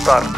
Start.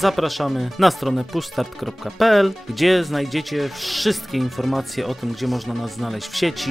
Zapraszamy na stronę pushstart.pl, gdzie znajdziecie wszystkie informacje o tym, gdzie można nas znaleźć w sieci.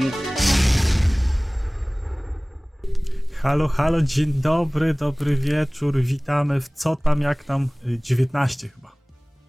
Halo, halo, dzień dobry, dobry wieczór, witamy w co tam, jak tam, y, 19 chyba.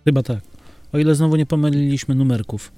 Chyba tak. O ile znowu nie pomyliliśmy numerków.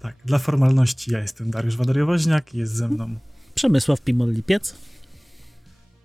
Tak, dla formalności ja jestem Dariusz Wadariowoźniak, jest ze mną Przemysław Pimol-Lipiec.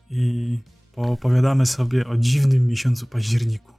i poopowiadamy sobie o dziwnym miesiącu październiku.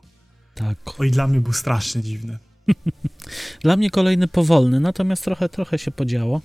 Tak. Oj, dla mnie był strasznie dziwny. Dla mnie kolejny powolny, natomiast trochę, trochę się podziało.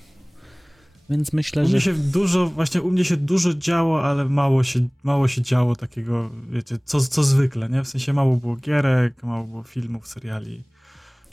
Więc myślę, U że mnie się dużo, właśnie u mnie się dużo działo, ale mało się, mało się działo takiego, wiecie, co, co zwykle, nie? W sensie mało było gierek, mało było filmów, seriali,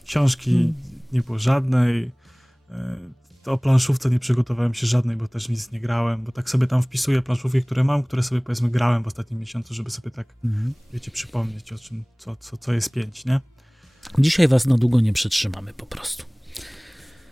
książki Hmm. nie było żadnej. O planszówce nie przygotowałem się żadnej, bo też nic nie grałem, bo tak sobie tam wpisuję planszówki, które mam, które sobie powiedzmy grałem w ostatnim miesiącu, żeby sobie tak, Mhm. wiecie, przypomnieć o czym, co, co, co jest pięć, nie? dzisiaj was na długo nie przytrzymamy po prostu.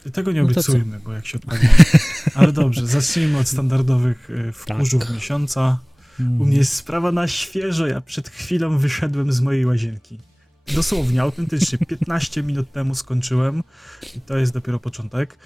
I tego nie No obiecujmy, bo jak się odpalimy. Ale dobrze, zacznijmy od standardowych e, wkurzów Tak. miesiąca. U mnie jest sprawa na świeżo. Ja przed chwilą wyszedłem z mojej łazienki. Dosłownie, autentycznie. 15 minut temu skończyłem i to jest dopiero początek.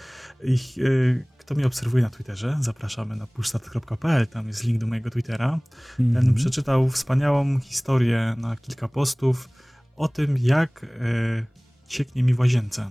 I, y, kto mnie obserwuje na Twitterze, zapraszamy na pushstat.pl, tam jest link do mojego Twittera. Ten Mhm. przeczytał wspaniałą historię na kilka postów o tym, jak y, cieknie mi w łazience.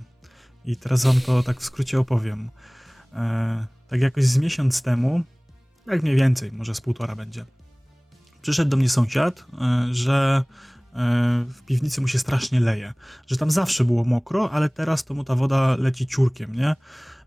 I teraz wam to tak w skrócie opowiem. E, tak jakoś z miesiąc temu, jak mniej więcej, może z półtora będzie, przyszedł do mnie sąsiad, e, że e, w piwnicy mu się strasznie leje. Że tam zawsze było mokro, ale teraz to mu ta woda leci ciurkiem, nie?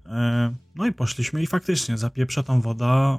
E, No i poszliśmy i faktycznie zapieprza tam woda e,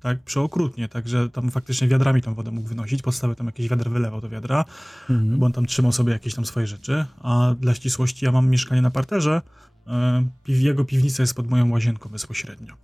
tak przeokrutnie, także tam faktycznie wiadrami tą wodę mógł wynosić, podstawy tam jakieś wiadro wylewał do wiadra, Mhm. bo on tam trzymał sobie jakieś tam swoje rzeczy, a dla ścisłości ja mam mieszkanie na parterze, e, jego piwnica jest pod moją łazienką bezpośrednio.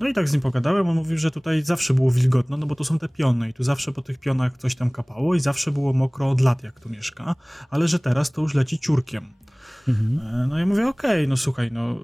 No i tak z nim pogadałem, on mówił, że tutaj zawsze było wilgotno, no bo to są te piony i tu zawsze po tych pionach coś tam kapało i zawsze było mokro od lat, jak tu mieszka, ale że teraz to już leci ciurkiem. Mhm. E, No i mówię, okej, no słuchaj, no y,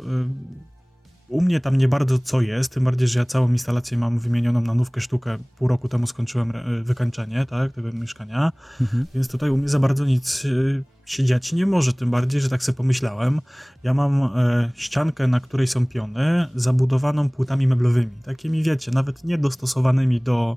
u mnie tam nie bardzo co jest, tym bardziej, że ja całą instalację mam wymienioną na nówkę sztukę, pół roku temu skończyłem wykańczenie, tak, tego mieszkania, Mhm. więc tutaj u mnie za bardzo nic y, się dziać nie może, tym bardziej, że tak sobie pomyślałem, ja mam e, ściankę, na której są piony, zabudowaną płytami meblowymi, takimi wiecie, nawet nie dostosowanymi do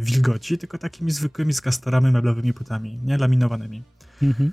wilgoci, tylko takimi zwykłymi z kastorami meblowymi płytami, nie laminowanymi. Mhm.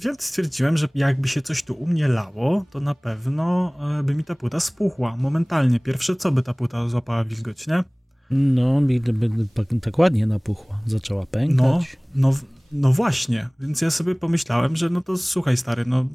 Więc stwierdziłem, że jakby się coś tu u mnie lało, to na pewno e, by mi ta płyta spuchła momentalnie. Pierwsze co by ta płyta złapała wilgoć, nie? No, by, by, tak ładnie napuchła. Zaczęła No, pękać. no, w- no właśnie. Więc ja sobie pomyślałem, że no to słuchaj stary, no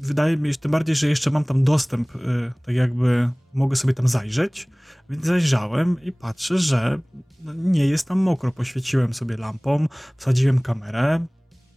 wydaje mi się, tym bardziej, że jeszcze mam tam dostęp, y, tak jakby mogę sobie tam zajrzeć, więc zajrzałem i patrzę, że no, nie jest tam mokro. Poświeciłem sobie lampą, wsadziłem kamerę,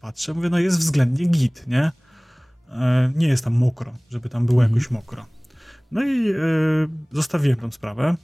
patrzę, mówię, no jest względnie git, nie? E, nie jest tam mokro, żeby tam było Mhm. jakoś mokro. No i y, zostawiłem tą sprawę.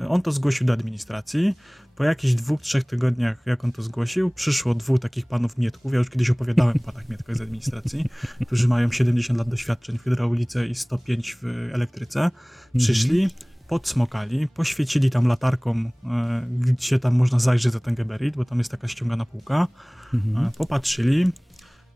E, On to zgłosił do administracji. Po jakichś dwóch, trzech tygodniach, jak on to zgłosił, przyszło dwóch takich panów Mietków. Ja już kiedyś opowiadałem o panach Mietkach z administracji, którzy mają 70 lat doświadczeń w hydraulice i 105 w elektryce. Przyszli, podsmokali, poświecili tam latarką, e, gdzie tam można zajrzeć za ten geberit, bo tam jest taka ściągana półka. Mhm. E, Popatrzyli,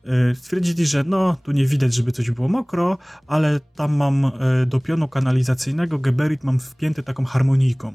e, stwierdzili, że no, tu nie widać, żeby coś było mokro, ale tam mam do pionu kanalizacyjnego geberit mam wpięty taką harmonijką.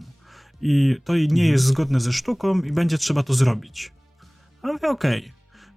I to nie Mhm. jest zgodne ze sztuką i będzie trzeba to zrobić. A mówię, okej.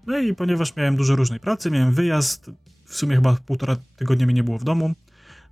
No i ponieważ miałem dużo różnej pracy, miałem wyjazd, w sumie chyba półtora tygodnia mnie nie było w domu,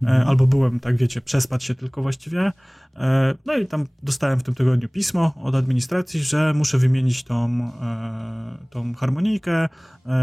Mhm. E, albo byłem, tak wiecie, przespać się tylko właściwie. E, No i tam dostałem w tym tygodniu pismo od administracji, że muszę wymienić tą, e, tą harmonijkę,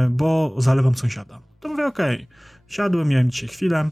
bo zalewam sąsiada. To mówię, okej. Siadłem, miałem dzisiaj chwilę.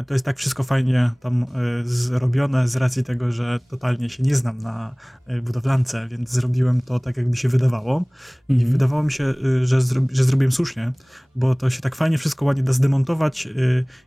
E, To jest tak wszystko fajnie tam e, zrobione z racji tego, że totalnie się nie znam na e, budowlance, więc zrobiłem to tak, jakby się wydawało. I Mhm. wydawało mi się, y, że, zro że zrobiłem słusznie, bo to się tak fajnie wszystko ładnie da zdemontować,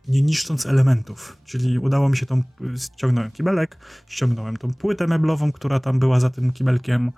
nie niszcząc elementów. Czyli udało mi się tą, ściągnąłem kibelek, ściągnąłem tą płytę meblową, która tam była za tym kibelkiem,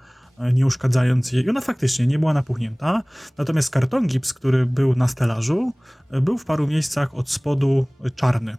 nie uszkadzając jej. I ona faktycznie nie była napuchnięta. Natomiast karton gips, który był na stelażu, y, był w paru miejscach od spodu czarny.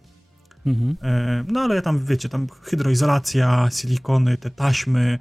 Mhm. E, No ale tam, wiecie, tam hydroizolacja, silikony, te taśmy.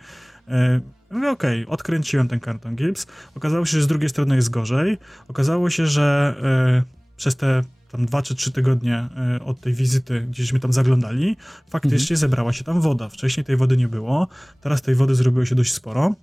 e, Mówię, okej, okay, odkręciłem ten karton gips. Okazało się, że z drugiej strony jest gorzej. Okazało się, że y, przez te tam dwa czy trzy tygodnie y, od tej wizyty, gdzieśmy tam zaglądali, faktycznie mhm. zebrała się tam woda. Wcześniej tej wody nie było, teraz tej wody zrobiło się dość sporo.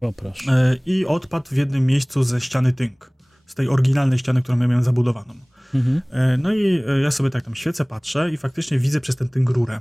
O, proszę. Y, I odpadł w jednym miejscu ze ściany tynk, z tej oryginalnej ściany, którą ja miałem zabudowaną. Mhm. No i ja sobie tak tam świecę, patrzę i faktycznie widzę przez ten tynk rurę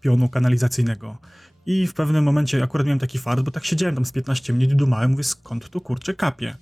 pionu kanalizacyjnego. I w pewnym momencie akurat miałem taki fart, bo tak siedziałem tam z 15 minut i dumałem, mówię, skąd tu kurczę kapie?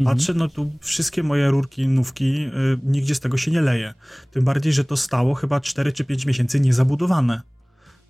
Mhm. Patrzę, no tu wszystkie moje rurki, nówki, y, nigdzie z tego się nie leje. Tym bardziej, że to stało chyba 4 czy 5 miesięcy niezabudowane.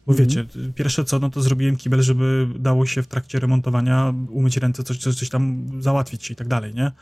Bo mhm. wiecie, pierwsze co, no to zrobiłem kibel, żeby dało się w trakcie remontowania umyć ręce, coś, coś, tam załatwić i tak dalej, nie?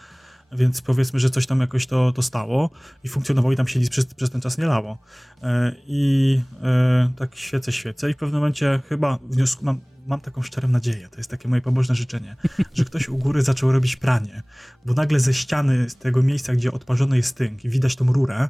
więc powiedzmy, że coś tam jakoś to, to stało i funkcjonowało i tam się nic przez, przez ten czas nie lało. E, I e, tak świecę, świecę i w pewnym momencie chyba wniosku, mam, mam taką szczerą nadzieję, to jest takie moje pobożne życzenie, że ktoś u góry zaczął robić pranie, bo nagle ze ściany, z tego miejsca, gdzie odparzony jest tynk i widać tą rurę e,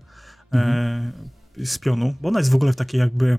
mhm. z pionu, bo ona jest w ogóle w takiej jakby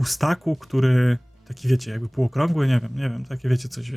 pustaku, który taki wiecie, jakby półokrągły, nie wiem, nie wiem, takie wiecie coś,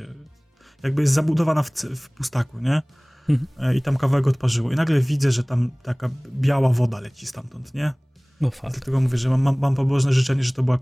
jakby jest zabudowana w, w pustaku, nie? Mhm. I tam kawałek odparzyło. I nagle widzę, że tam taka biała woda leci stamtąd, nie? No fakt. Dlatego mówię, że mam, mam, mam pobożne życzenie, że to była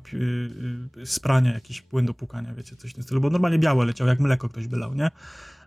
yy, sprania, jakiś płyn do pukania, wiecie, coś w tym stylu, bo normalnie białe leciało, jak mleko ktoś by lał, nie?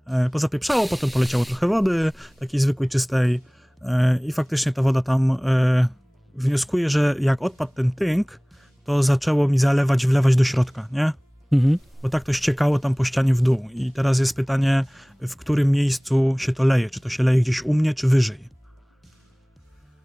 E, pozapieprzało, potem poleciało trochę wody, takiej zwykłej, czystej e, i faktycznie ta woda tam e, wnioskuję, że jak odpadł ten tynk, to zaczęło mi zalewać, wlewać do środka, nie? Mhm. Bo tak to ściekało tam po ścianie w dół. I teraz jest pytanie, w którym miejscu się to leje? Czy to się leje gdzieś u mnie, czy wyżej?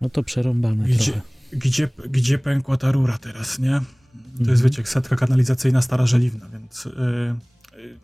No to przerąbane gdzie, trochę. Gdzie, gdzie pękła ta rura teraz, nie? To mhm. jest, wiecie, setka kanalizacyjna stara żeliwna, więc yy,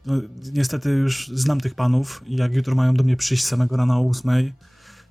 no, niestety już znam tych panów jak jutro mają do mnie przyjść samego rana o ósmej,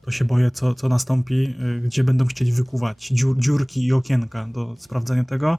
to się boję, co, co nastąpi, yy, gdzie będą chcieli wykuwać dziur, dziurki i okienka do sprawdzenia tego.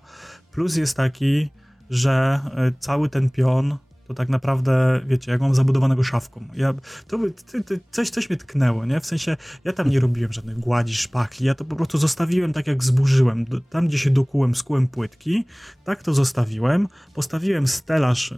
Plus jest taki, że e, cały ten pion to tak naprawdę, wiecie, jak mam zabudowanego szafką. Ja, to, to, coś, coś mnie tknęło, nie? W sensie, ja tam nie robiłem żadnych gładzi, szpachli, ja to po prostu zostawiłem tak, jak zburzyłem. Tam, gdzie się dokułem, skułem płytki, tak to zostawiłem. Postawiłem stelaż yy,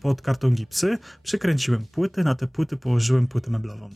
pod karton gipsy, przykręciłem płyty, na te płyty położyłem płytę meblową.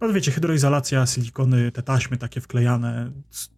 No wiecie, hydroizolacja, silikony, te taśmy takie wklejane,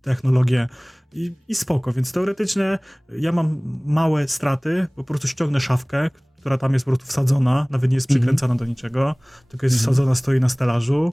technologie i, i spoko, więc teoretycznie ja mam małe straty, po prostu ściągnę szafkę, która tam jest po prostu wsadzona, nawet nie jest mhm. przykręcana do niczego, tylko jest mhm. wsadzona, stoi na stelażu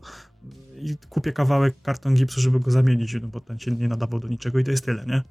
i kupię kawałek karton gipsu, żeby go zamienić, no bo ten się nie nadawał do niczego i to jest tyle, nie?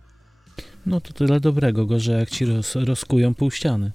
No to tyle dobrego, gorzej jak ci roz, rozkują pół ściany.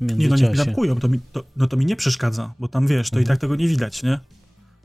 Nie, no nie napkują, to mi, to, no to mi nie przeszkadza, bo tam wiesz, to mhm. i tak tego nie widać, nie?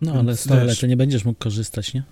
No ale z toalety nie będziesz mógł korzystać, nie?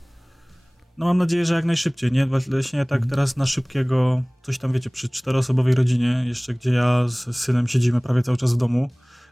No mam nadzieję, że jak najszybciej, nie? Właśnie tak mhm. teraz na szybkiego, coś tam wiecie, przy czteroosobowej rodzinie, jeszcze gdzie ja z synem siedzimy prawie cały czas w domu,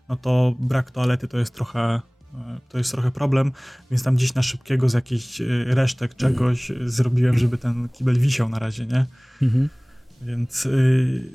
no to brak toalety to jest trochę, e, to jest trochę problem, więc tam gdzieś na szybkiego z jakichś e, resztek czegoś zrobiłem, żeby ten kibel wisiał na razie, nie? Mhm. Więc y,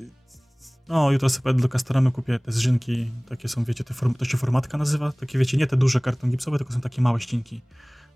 no, jutro sobie do Castoramy kupię te zrzynki, takie są, wiecie, te form, to się formatka nazywa, takie, wiecie, nie te duże karton gipsowe, tylko są takie małe ścinki.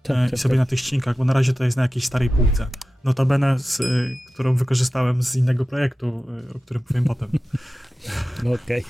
Tak, e, tak, I sobie tak. na tych ścinkach, bo na razie to jest na jakiejś starej półce. Notabene, z, y, którą wykorzystałem z innego projektu, y, o którym powiem potem. No okej.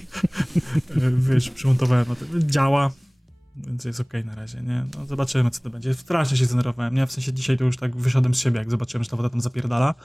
Okay. Wiesz, przymontowałem, no to działa, więc jest okej okay na razie, nie? No zobaczymy, co to będzie. Strasznie się zdenerwowałem, nie? W sensie dzisiaj to już tak wyszedłem z siebie, jak zobaczyłem, że ta woda tam zapierdala,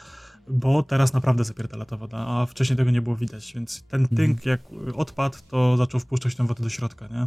bo teraz naprawdę zapierdala ta woda, a wcześniej tego nie było widać, więc ten mhm. tynk jak odpadł, to zaczął wpuszczać tę wodę do środka, nie?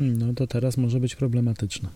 No to teraz może być problematyczne.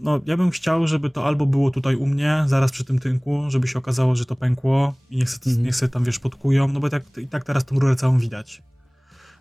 No, ja bym chciał, żeby to albo było tutaj u mnie, zaraz przy tym tynku, żeby się okazało, że to pękło i niech sobie, mhm. niech sobie tam, wiesz, podkują, no bo tak, i tak teraz tą rurę całą widać.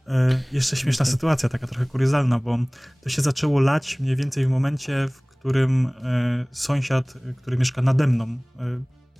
E, jeszcze śmieszna okay. sytuacja, taka trochę kuriozalna, bo to się zaczęło lać mniej więcej w momencie, w którym e, sąsiad, który mieszka nade mną, e,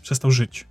przestał żyć.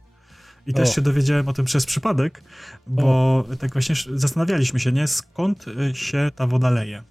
I o. też się dowiedziałem o tym przez przypadek, bo o. tak właśnie zastanawialiśmy się, nie, skąd e, się ta woda leje.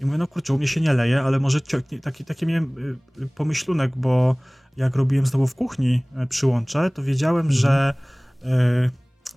I mówię, no kurczę, u mnie się nie leje, ale może taki, taki miałem e, pomyślunek, bo jak robiłem znowu w kuchni przyłącze, to wiedziałem, mhm. że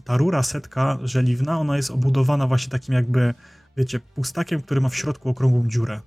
ta rura setka żeliwna, ona jest obudowana właśnie takim jakby, wiecie, pustakiem, który ma w środku okrągłą dziurę.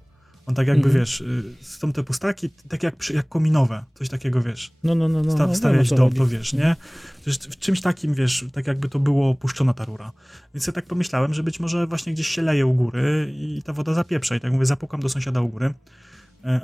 On tak jakby, Mhm. wiesz, y, są te pustaki, tak jak, jak kominowe, coś takiego, wiesz, No, no, no, no. sta, no, stawiać wiem, o co dom, chodzi. to wiesz, nie? To jest w czymś takim, wiesz, tak jakby to było puszczona ta rura. Więc ja tak pomyślałem, że być może właśnie gdzieś się leje u góry i ta woda zapieprza. I tak mówię, zapukam do sąsiada u góry,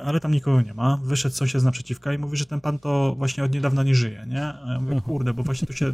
ale tam nikogo nie ma. Wyszedł sąsiad z naprzeciwka i mówi, że ten pan to właśnie od niedawna nie żyje, nie? A ja mówię, Aha. kurde, bo właśnie tu się,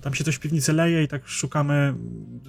tam się coś w piwnicy leje i tak szukamy,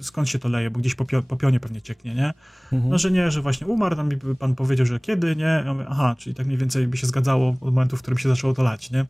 skąd się to leje, bo gdzieś po, pio, po pionie pewnie cieknie, nie? Mhm. No, że nie, że właśnie umarł, tam mi pan powiedział, że kiedy, nie? Ja mówię, aha, czyli tak mniej więcej by się zgadzało od momentu, w którym się zaczęło to lać, nie?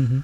Mhm.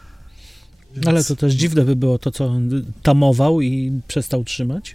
Więc, Ale to też dziwne by było to, co on tamował i przestał trzymać.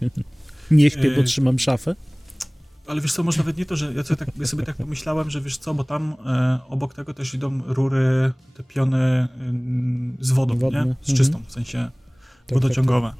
Nie śpię, bo Yy, trzymam szafę. Ale wiesz co, może nawet nie to, że ja sobie tak, ja sobie tak pomyślałem, że wiesz co, bo tam e, obok tego też idą rury, te piony ym, z wodą, Wodne, nie? Z mhm. czystą, w sensie Tak, wodociągowe.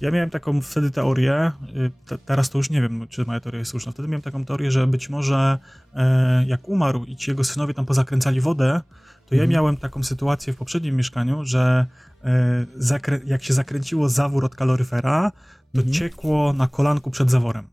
Ja miałem taką wtedy teorię, y, te, teraz to już nie wiem, czy moja teoria jest słuszna, wtedy miałem taką teorię, że być może e, jak umarł i ci jego synowie tam pozakręcali wodę, to ja Mhm. miałem taką sytuację w poprzednim mieszkaniu, że e, jak się zakręciło zawór od kaloryfera, to Mhm. ciekło na kolanku przed zaworem.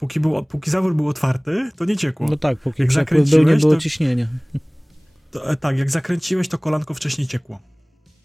Póki, był, póki zawór był otwarty, to nie ciekło. No tak, póki Jak przepływ był, nie zakręciłeś, było to- ciśnienia. To, e, tak, jak zakręciłeś, to kolanko wcześniej ciekło.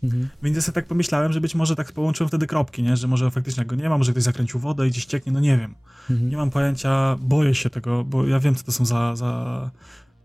Mhm. Więc ja sobie tak pomyślałem, że być może tak połączyłem wtedy kropki, nie? że może faktycznie go nie ma, może ktoś zakręcił wodę i gdzieś cieknie, no nie wiem. Mhm. Nie mam pojęcia, boję się tego, bo ja wiem, co to są za, za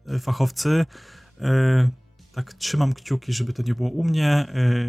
e, fachowcy. E, tak trzymam kciuki, żeby to nie było u mnie. E,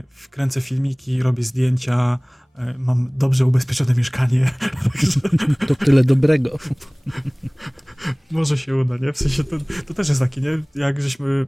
wkręcę filmiki, robię zdjęcia. E, mam dobrze ubezpieczone mieszkanie. To tyle dobrego. może się uda, nie? W sensie to, to też jest takie, nie? Jak żeśmy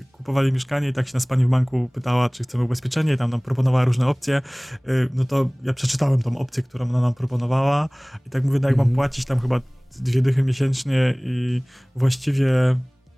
e, kupowali mieszkanie i tak się nas pani w banku pytała, czy chcemy ubezpieczenie i tam nam proponowała różne opcje, e, no to ja przeczytałem tą opcję, którą ona nam proponowała i tak mówię, no jak mam Mhm. płacić tam chyba dwie dychy miesięcznie i właściwie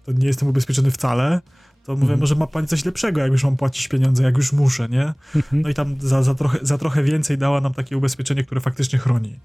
to nie jestem ubezpieczony wcale, to mówię, Mhm. może ma pani coś lepszego, jak już mam płacić pieniądze, jak już muszę, nie? Mhm. No i tam za, za, trochę, za trochę więcej dała nam takie ubezpieczenie, które faktycznie chroni.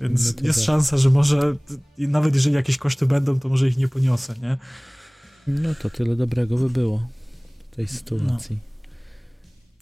Więc No jest tak. szansa, że może, nawet jeżeli jakieś koszty będą, to może ich nie poniosę, nie? No to tyle dobrego by było w tej sytuacji.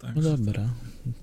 No, Także- dobra.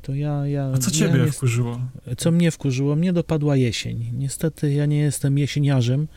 To ja, ja. A co ja ciebie nie- wkurzyło? Co mnie wkurzyło? Mnie dopadła jesień. Niestety ja nie jestem jesieniarzem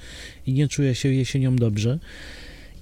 i nie czuję się jesienią dobrze.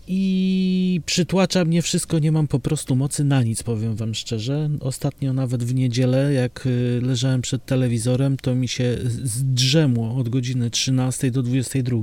I przytłacza mnie wszystko, nie mam po prostu mocy na nic, powiem wam szczerze. Ostatnio nawet w niedzielę, jak y, leżałem przed telewizorem, to mi się zdrzemło od godziny 13 do 22.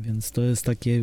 Więc to jest takie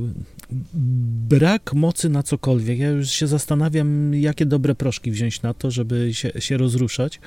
brak mocy na cokolwiek. Ja już się zastanawiam, jakie dobre proszki wziąć na to, żeby się, się rozruszać,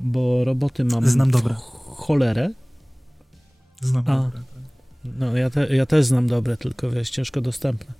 bo roboty mam Znam dobre. cholerę. Znam A. dobre. tak. No, ja, te, ja też znam dobre, tylko wiesz, ciężko dostępne.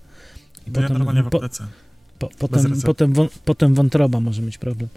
I No ja normalnie w po, aptece. po, bez potem, potem, wą, potem wątroba może mieć problem.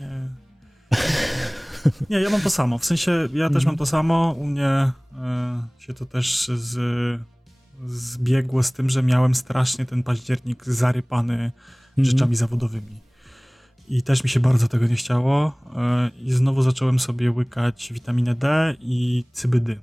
Nie. Nie, ja mam to samo. W sensie ja też Mhm. mam to samo. U mnie e, się to też z, zbiegło z tym, że miałem strasznie ten październik zarypany Mhm. rzeczami zawodowymi. I też mi się bardzo tego nie chciało. E, I znowu zacząłem sobie łykać witaminę D i cybydy.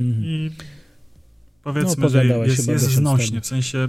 Mhm. I No, powiedzmy, że pogadałeś jest, jest znośnie. W sensie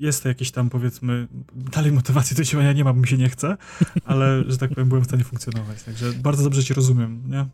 jest jakieś tam powiedzmy, dalej motywacji do działania nie ma, bo mi się nie chce, ale że tak powiem byłem w stanie funkcjonować. Także bardzo dobrze cię rozumiem, nie?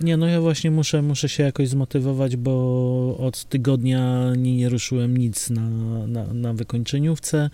Nie, no ja właśnie muszę, muszę się jakoś zmotywować, bo od tygodnia nie, nie ruszyłem nic na, na, na wykończeniówce.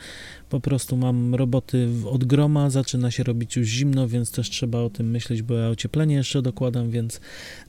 Po prostu mam roboty od groma, zaczyna się robić już zimno, więc też trzeba o tym myśleć, bo ja ocieplenie jeszcze dokładam, więc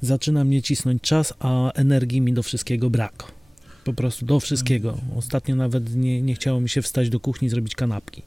zaczyna mnie cisnąć czas, a energii mi do wszystkiego brak. Po prostu do wszystkiego. Ostatnio nawet nie, nie chciało mi się wstać do kuchni i zrobić kanapki.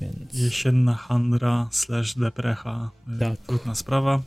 Więc Jesienna handra slash deprecha. Tak. Trudna sprawa.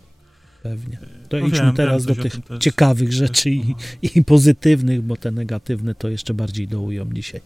pewnie. To No idźmy wiem, teraz wiem do tych też. ciekawych rzeczy i, i pozytywnych, bo te negatywne to jeszcze bardziej dołują dzisiaj.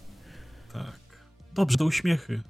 Tak. Dobrze, to uśmiechy.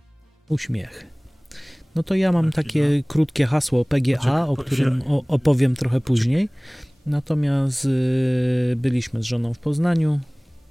Uśmiech. No to ja mam Taki, takie krótkie hasło PGA, Poczekaj, o którym opowiem trochę później. Natomiast y, byliśmy z żoną w Poznaniu,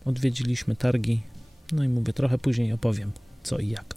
odwiedziliśmy targi, no i mówię, trochę później opowiem co i jak.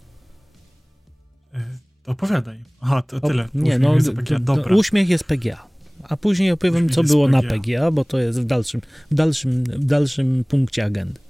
To opowiadaj. Aha, to O, tyle. nie, no, jest PGA. Dobra. uśmiech jest PGA. A później opowiem, Uśmiech co było na PGA. PGA, bo to jest w dalszym, w dalszym, w dalszym punkcie agendy.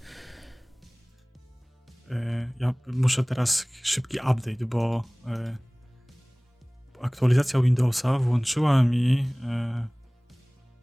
E, Ja muszę teraz szybki update, bo e, aktualizacja Windowsa włączyła mi e,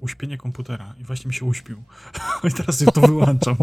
uśpienie komputera i właśnie mi się uśpił. I teraz ja to wyłączam.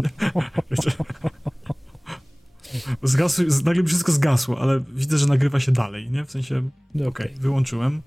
Zgasł, nagle wszystko zgasło, ale widzę, że nagrywa się dalej, nie? W sensie, okej, okay, wyłączyłem.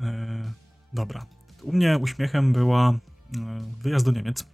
E, dobra. U mnie uśmiechem była e, wyjazd do Niemiec.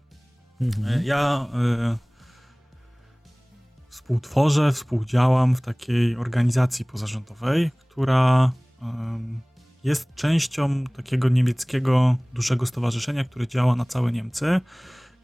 Mhm. E, ja e, współtworzę, współdziałam w takiej organizacji pozarządowej, która jest częścią takiego niemieckiego dużego stowarzyszenia, które działa na całe Niemcy.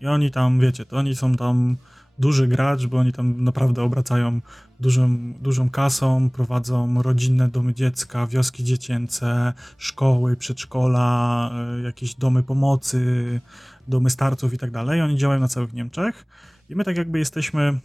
I oni tam, wiecie, to oni są tam duży gracz, bo oni tam naprawdę obracają dużą, dużą kasą, prowadzą rodzinne domy dziecka, wioski dziecięce, szkoły, przedszkola, e, jakieś domy pomocy, domy starców i tak dalej. Oni działają na całych Niemczech i my tak jakby jesteśmy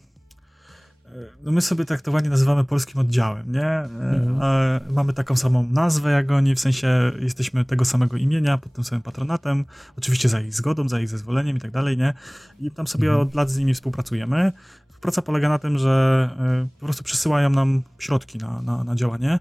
no my sobie traktowani nazywamy polskim oddziałem, nie? Mhm. Mamy taką samą nazwę jak oni, w sensie jesteśmy tego samego imienia, pod tym samym patronatem, oczywiście za ich zgodą, za ich zezwoleniem i tak dalej, nie? I tam sobie mhm. od lat z nimi współpracujemy. Współpraca polega na tym, że e, po prostu przesyłają nam środki na, na, na działanie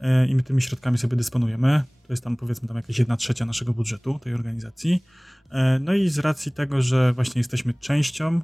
e, i my tymi środkami sobie dysponujemy. To jest tam powiedzmy tam jakaś jedna trzecia naszego budżetu tej organizacji. E, no i z racji tego, że właśnie jesteśmy częścią,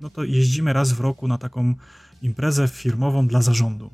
no to jeździmy raz w roku na taką imprezę firmową dla zarządu.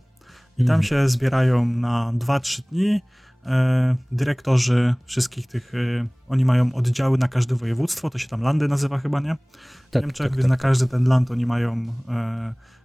I tam mhm. się zbierają na 2-3 dni dyrektorzy wszystkich tych, oni mają oddziały na każde województwo, to się tam landy nazywa chyba, nie? W tak, Niemczech, tak, więc tak. na każdy ten land oni mają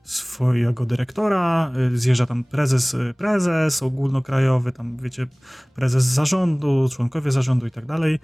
swojego dyrektora, y, zjeżdża tam prezes, y, prezes ogólnokrajowy, tam wiecie, prezes zarządu, członkowie zarządu i tak dalej.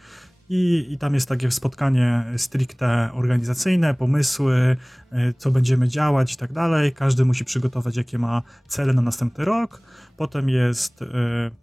I, I tam jest takie spotkanie stricte organizacyjne, pomysły, y, co będziemy działać i tak dalej. Każdy musi przygotować, jakie ma cele na następny rok. Potem jest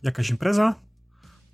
jakaś impreza,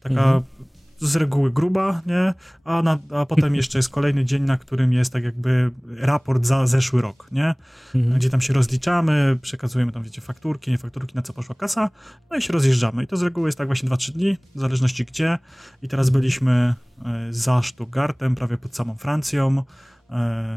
taka mhm z reguły gruba, nie? A, na, a potem jeszcze jest kolejny dzień, na którym jest tak jakby raport za zeszły rok, nie? Mhm. Gdzie tam się rozliczamy, przekazujemy tam, wiecie, fakturki, nie fakturki, na co poszła kasa, no i się rozjeżdżamy. I to z reguły jest tak właśnie 2-3 dni, w zależności gdzie. I teraz byliśmy e, za Stuttgartem, prawie pod samą Francją, e,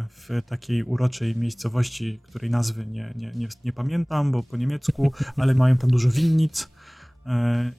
w takiej uroczej miejscowości, której nazwy nie, nie, nie, nie pamiętam, bo po niemiecku, ale mają tam dużo winnic.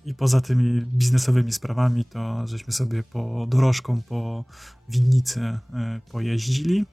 I poza tymi biznesowymi sprawami, to żeśmy sobie po dorożką po winnicy e, pojeździli.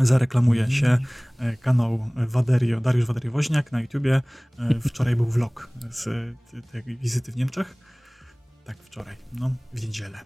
Zareklamuje się e, kanał Waderio, Dariusz Waderio-Woźniak na YouTubie. E, wczoraj był vlog z tej wizyty w Niemczech. Tak, wczoraj, no, w niedzielę.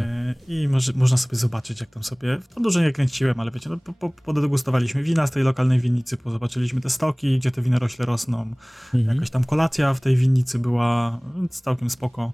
E, I może, można sobie zobaczyć, jak tam sobie. To dużo nie kręciłem, ale wiecie, no, po, po, podegustowaliśmy wina z tej lokalnej winnicy, zobaczyliśmy te stoki, gdzie te rośle rosną. Mhm. Jakaś tam kolacja w tej winnicy była, więc całkiem spoko.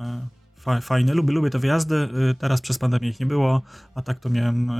E, fajne, lubię, lubię te wyjazdy. E, teraz przez pandemię ich nie było, a tak to miałem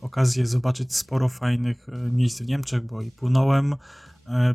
okazję zobaczyć sporo fajnych miejsc w Niemczech, bo i płynąłem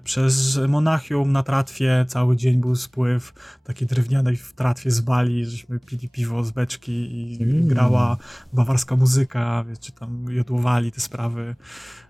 przez Monachium na tratwie cały dzień był spływ taki drewnianej w tratwie z Bali, żeśmy pili piwo z beczki i mm. grała bawarska muzyka, czy tam jodłowali te sprawy,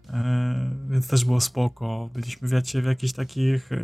e, więc też było spoko. Byliśmy, wiecie, w jakichś takich e,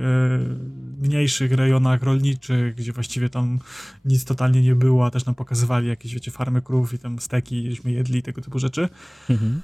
mniejszych rejonach rolniczych, gdzie właściwie tam nic totalnie nie było, a też nam pokazywali jakieś, wiecie, farmy krów i tam steki, żeśmy jedli, tego typu rzeczy. Mhm.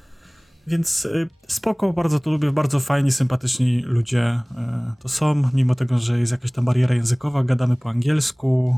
Więc y, spoko, bardzo to lubię, bardzo fajni, sympatyczni ludzie y, to są, mimo tego, że jest jakaś tam bariera językowa, gadamy po angielsku,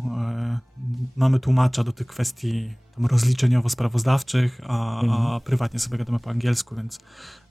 y, mamy tłumacza do tych kwestii tam rozliczeniowo-sprawozdawczych, a, mhm. a prywatnie sobie gadamy po angielsku, więc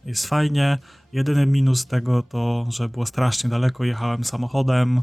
jest fajnie. Jedyny minus tego to, że było strasznie daleko, jechałem samochodem, E,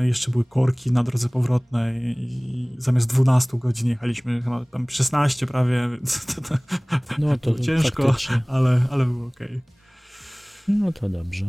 jeszcze były korki na drodze powrotnej i zamiast 12 godzin jechaliśmy chyba tam 16 prawie, więc to, to, no to ciężko, ale, ale było ok. No to dobrze.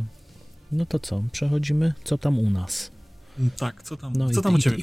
No to co? Przechodzimy, co tam u nas? Tak, co tam, no co tam i, u Ciebie,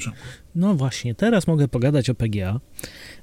No właśnie, teraz mogę pogadać o PGA,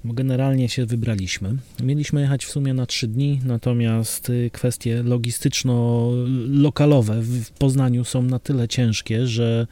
bo generalnie się wybraliśmy. Mieliśmy jechać w sumie na trzy dni, natomiast y, kwestie logistyczno-lokalowe w Poznaniu są na tyle ciężkie, że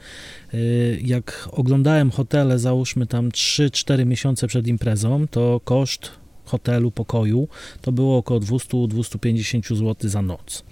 y, jak oglądałem hotele, załóżmy tam 3-4 miesiące przed imprezą, to koszt hotelu, pokoju to było około 200-250 zł za noc.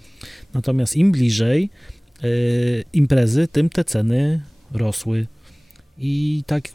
Natomiast im bliżej y, imprezy, tym te ceny rosły. I tak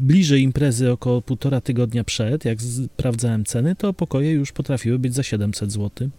bliżej imprezy, około półtora tygodnia przed, jak sprawdzałem ceny, to pokoje już potrafiły być za 700 zł.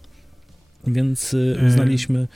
Więc y, e. uznaliśmy,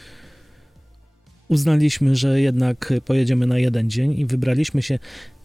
uznaliśmy, że jednak pojedziemy na jeden dzień i wybraliśmy się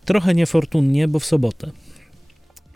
trochę niefortunnie, bo w sobotę.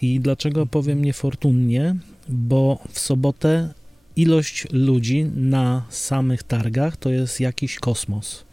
I dlaczego powiem niefortunnie? Bo w sobotę ilość ludzi na samych targach to jest jakiś kosmos.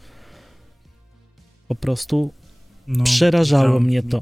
Po prostu No, przerażało mnie to.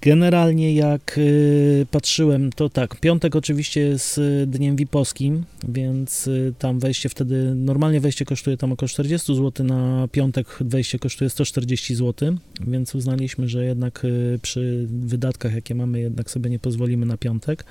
Generalnie jak y, patrzyłem, to tak, piątek oczywiście jest y, dniem VIP-owskim, więc y, tam wejście wtedy, normalnie wejście kosztuje tam około 40 zł, na piątek wejście kosztuje 140 zł, więc uznaliśmy, że jednak y, przy wydatkach, jakie mamy, jednak sobie nie pozwolimy na piątek,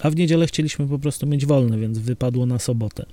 a w niedzielę chcieliśmy po prostu mieć wolne, więc wypadło na sobotę.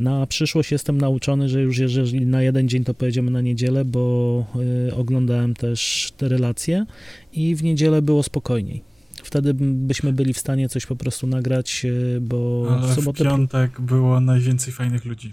Na przyszłość jestem nauczony, że już jeżeli na jeden dzień, to pojedziemy na niedzielę, bo y, oglądałem też te relacje i w niedzielę było spokojniej. Wtedy byśmy byli w stanie coś po prostu nagrać, y, bo Ale w w sobotę... piątek było najwięcej fajnych ludzi.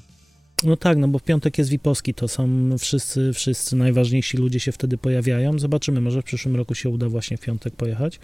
No tak, no bo w piątek jest Wipowski, to są wszyscy, wszyscy najważniejsi ludzie się wtedy pojawiają. Zobaczymy, może w przyszłym roku się uda właśnie w piątek pojechać.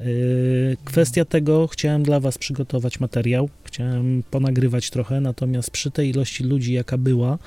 Yy, Kwestia tego, chciałem dla Was przygotować materiał, chciałem ponagrywać trochę, natomiast przy tej ilości ludzi, jaka była,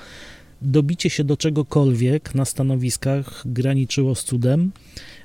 dobicie się do czegokolwiek na stanowiskach graniczyło z cudem.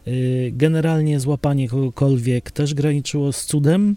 Yy, Generalnie złapanie kogokolwiek też graniczyło z cudem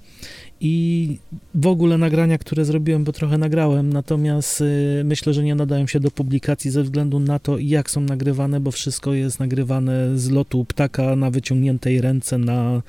i w ogóle nagrania, które zrobiłem, bo trochę nagrałem, natomiast y, myślę, że nie nadają się do publikacji ze względu na to, jak są nagrywane, bo wszystko jest nagrywane z lotu ptaka na wyciągniętej ręce na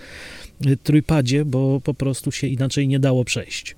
y, trójpadzie, bo po prostu się inaczej nie dało przejść.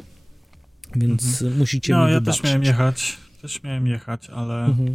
Więc musicie No, mi ja wybaczyć. też miałem jechać, też miałem jechać, ale Mhm. e,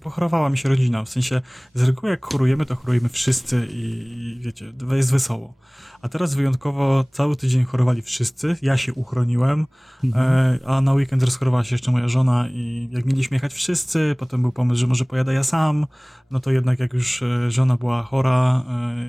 pochorowała mi się rodzina. W sensie, z reguły jak chorujemy, to chorujemy wszyscy i, i wiecie, jest wesoło. A teraz wyjątkowo cały tydzień chorowali wszyscy, ja się uchroniłem, Mhm. E, a na weekend rozchorowała się jeszcze moja żona i jak mieliśmy jechać wszyscy, potem był pomysł, że może pojadę ja sam, no to jednak jak już e, żona była chora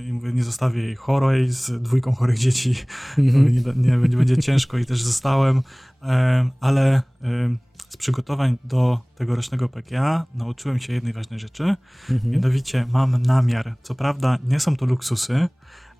i mówię, nie zostawię jej chorej z dwójką chorych dzieci, Mhm. nie, nie, będzie, ciężko i też zostałem, ale z przygotowań do tegorocznego PGA nauczyłem się jednej ważnej rzeczy, Mhm. mianowicie mam namiar, co prawda nie są to luksusy,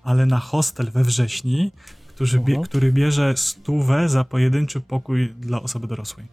ale na hostel we wrześni, który, bie, który bierze stówę za pojedynczy pokój dla osoby dorosłej.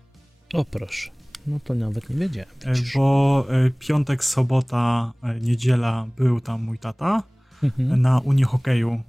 O proszę, no to nawet nie wiedziałem. E, widzisz. Bo e, piątek, sobota, e, niedziela był tam mój tata Mhm. na Unii Hokeju e,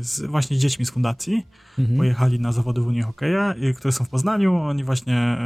z właśnie dziećmi z fundacji. Mhm. Pojechali na zawody w Unii Hokeja, które są w Poznaniu. Oni właśnie e,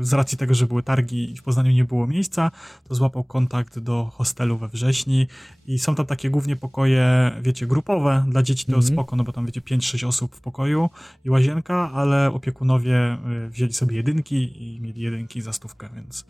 z racji tego, że były targi i w Poznaniu nie było miejsca, to złapał kontakt do hostelu we wrześni i są tam takie głównie pokoje, wiecie, grupowe. Dla dzieci to Mhm. spoko, no bo tam wiecie 5-6 osób w pokoju i łazienka, ale opiekunowie e, wzięli sobie jedynki i mieli jedynki za stówkę, więc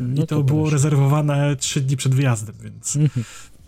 No i to, to było proszę. rezerwowane 3 dni przed wyjazdem, więc Mhm.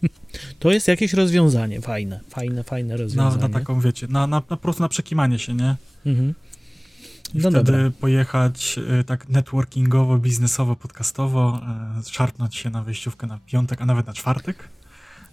To jest jakieś rozwiązanie, fajne, fajne, fajne na, rozwiązanie. na taką, wiecie, na, na, na po prostu na przekimanie się, nie? Mhm. I No wtedy dobra. pojechać y, tak networkingowo, biznesowo, podcastowo, y, szarpnąć się na wyjściówkę na piątek, a nawet na czwartek.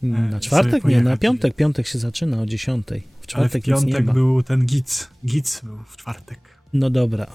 Na sobie czwartek? Nie, na piątek. Piątek się zaczyna o 10. W Ale w czwartek nic nie piątek był ten gic. Gic był w czwartek. No dobra.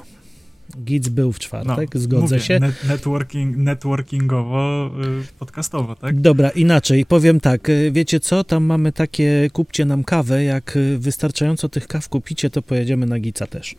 Gic był w czwartek, no, zgodzę mówię, się. Net, networking, networkingowo, y, podcastowo, tak? Dobra, inaczej, powiem tak, y, wiecie co, tam mamy takie, kupcie nam kawę, jak y, wystarczająco tych kaw kupicie, to pojedziemy na Gica też.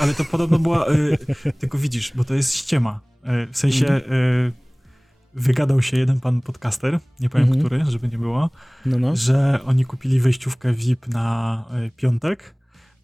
Ale to podobno była, y, tylko widzisz, bo to jest ściema. Y, w sensie Mhm. y, wygadał się jeden pan podcaster, nie powiem Mhm. który, żeby nie było, No, no. że oni kupili wejściówkę VIP na piątek,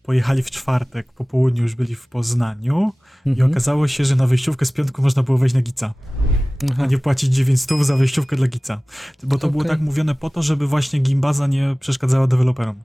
pojechali w czwartek, po południu już byli w Poznaniu i Mhm. okazało się, że na wejściówkę z piątku można było wejść na Gica, Aha. a nie płacić 900 za wejściówkę dla Gica. Bo to było Okej. tak mówione po to, żeby właśnie Gimbaza nie przeszkadzała deweloperom.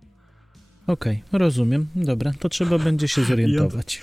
Okej, rozumiem, dobra, to trzeba będzie się zorientować.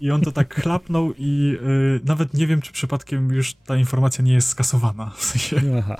I on to tak chlapnął i y, nawet nie wiem, czy przypadkiem już ta informacja nie jest skasowana. W sensie Aha,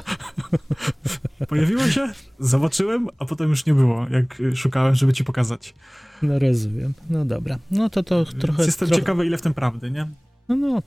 pojawiła się, zobaczyłem, a potem już nie było, jak y, szukałem, żeby ci pokazać. No rozumiem, no dobra, no to to Trochę, trochę, jestem trochę ciekawy, ile w tym prawdy, nie? no, no,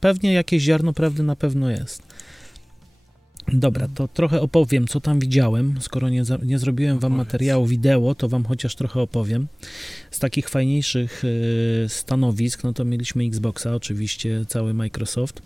pewnie jakieś ziarno prawdy na pewno jest. Dobra, to trochę opowiem, co tam widziałem. Skoro nie, za, nie zrobiłem wam materiału wideo, to wam chociaż trochę opowiem. Z takich fajniejszych y, stanowisk, no to mieliśmy Xboxa, oczywiście cały Microsoft.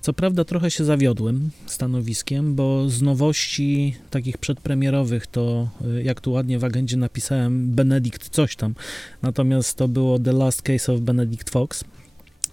Co prawda trochę się zawiodłem stanowiskiem, bo z nowości takich przedpremierowych to, y, jak tu ładnie w agendzie napisałem, Benedict coś tam. Natomiast to było The Last Case of Benedict Fox.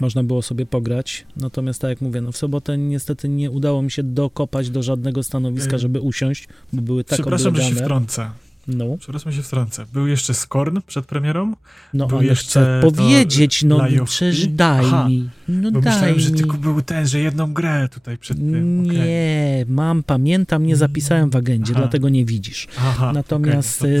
można było sobie pograć. Natomiast tak jak mówię, no w sobotę niestety nie udało mi się dokopać do żadnego stanowiska, żeby usiąść, bo były tak Przepraszam, że się oblegane. wtrącę. No, Przepraszam, się wtrącę. Był jeszcze Skorn przed premierą? no Był jeszcze chcę to powiedzieć, no of przecież daj Aha, mi, no Bo daj myślałem, że tylko był ten, że jedną grę tutaj przed tym. Okej. Nie, mam, pamiętam, nie zapisałem w agendzie, Aha. dlatego nie widzisz. Aha, Natomiast, okej, y,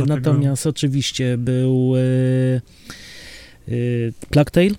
to dlatego- natomiast oczywiście był y, y, Plague Tale,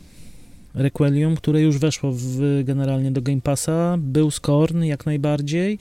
Requiem, które już weszło w, generalnie do Game Passa, był Scorn jak najbardziej,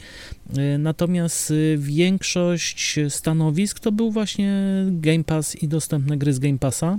y, natomiast y, większość stanowisk to był właśnie Game Pass i dostępne gry z Game Passa.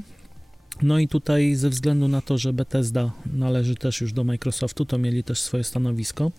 No i tutaj ze względu na to, że Bethesda należy też już do Microsoftu, to mieli też swoje stanowisko,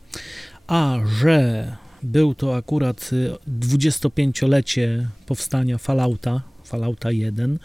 a że był to akurat y, 25-lecie powstania Fallouta, Fallouta 1,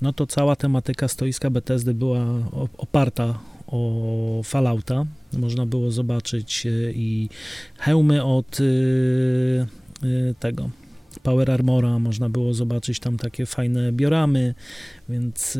no to cała tematyka stoiska Bethesdy była oparta o Fallouta. Można było zobaczyć y, i hełmy od y, y, tego Power Armora, można było zobaczyć tam takie fajne bioramy, więc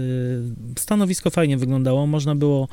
stanowisko fajnie wyglądało. Można było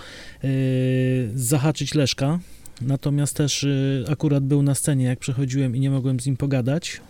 zahaczyć Leszka, natomiast też akurat był na scenie, jak przechodziłem i nie mogłem z nim pogadać,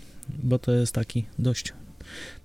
bo to jest taki dość,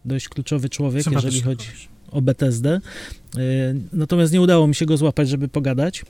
dość kluczowy człowiek, jeżeli chodzi o Bethesdę. Y, Natomiast nie udało mi się go złapać, żeby pogadać.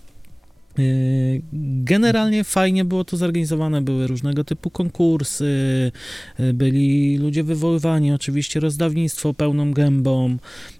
Y, Generalnie fajnie było to zorganizowane, były różnego typu konkursy, y, byli ludzie wywoływani, oczywiście rozdawnictwo pełną gębą.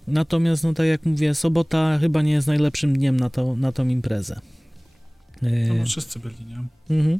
Natomiast, no tak jak mówię, sobota chyba nie jest najlepszym dniem na, to, na tą imprezę. Y, No, bo wszyscy byli, nie? Mhm.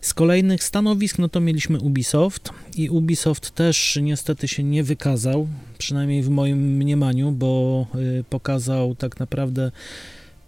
Z kolejnych stanowisk, no to mieliśmy Ubisoft i Ubisoft też niestety się nie wykazał, przynajmniej w moim mniemaniu, bo y, pokazał tak naprawdę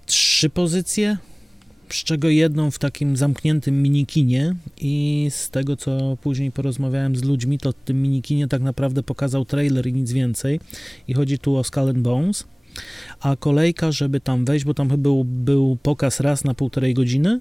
trzy pozycje, z czego jedną w takim zamkniętym minikinie i z tego, co później porozmawiałem z ludźmi, to w tym minikinie tak naprawdę pokazał trailer i nic więcej i chodzi tu o Skull Bones, a kolejka, żeby tam wejść, bo tam był, był pokaz raz na półtorej godziny,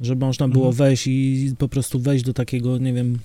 żeby można było Mhm. wejść i po prostu wejść do takiego, nie wiem,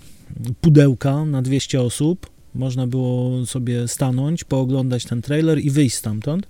pudełka na 200 osób. Można było sobie stanąć, pooglądać ten trailer i wyjść stamtąd.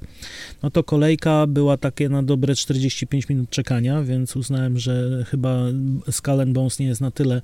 No to kolejka była takie na dobre 45 minut czekania, więc uznałem, że chyba Skull Bones nie jest na tyle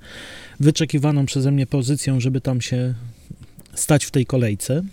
wyczekiwaną przeze mnie pozycją, żeby tam się stać w tej kolejce.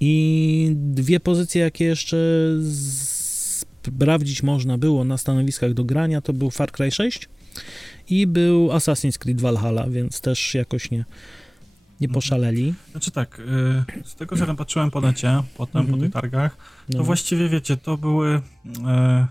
I dwie pozycje, jakie jeszcze sprawdzić można było na stanowiskach do grania, to był Far Cry 6 i był Assassin's Creed Valhalla, więc też jakoś nie, nie Mhm. poszaleli. Znaczy tak, y, z tego co tam patrzyłem po necie, potem Mhm. po tych targach, to No. właściwie wiecie, to były, e,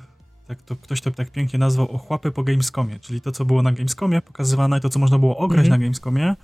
tak to ktoś to tak pięknie nazwał, ochłapy po Gamescomie, czyli to, co było na Gamescomie pokazywane, to, co można było ograć Mhm. na Gamescomie,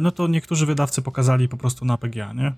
no to niektórzy wydawcy pokazali po prostu na PGA, nie?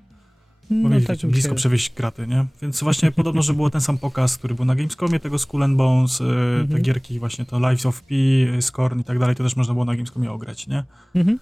No, mieli tak blisko się- przewieźć graty, nie? Więc właśnie podobno, że było ten sam pokaz, który był na Gamescomie, tego Skull and Bones, e, te Mhm. gierki właśnie to Lives of P, e, Scorn i tak dalej, to też można było na Gamescomie ograć, nie? Mhm.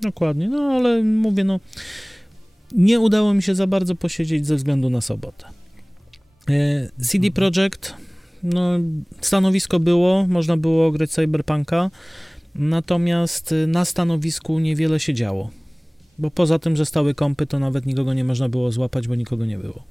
Dokładnie, no ale mówię, no nie udało mi się za bardzo posiedzieć ze względu na sobotę. E, CD Projekt, no stanowisko było, można było grać Cyberpunka, natomiast na stanowisku niewiele się działo. Bo poza tym, że stały kąpy, to nawet nikogo nie można było złapać, bo nikogo nie było.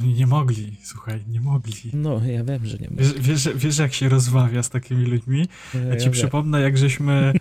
Oni nie mogli, słuchaj, nie mogli. No, ja wiem, że nie ma. Wiesz, wiesz, wiesz jak się rozmawia z takimi ludźmi? Ja ci wiem. przypomnę, jak żeśmy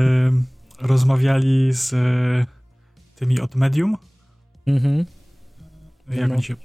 rozmawiali z e, tymi od Medium. Mhm. Jak No. oni się...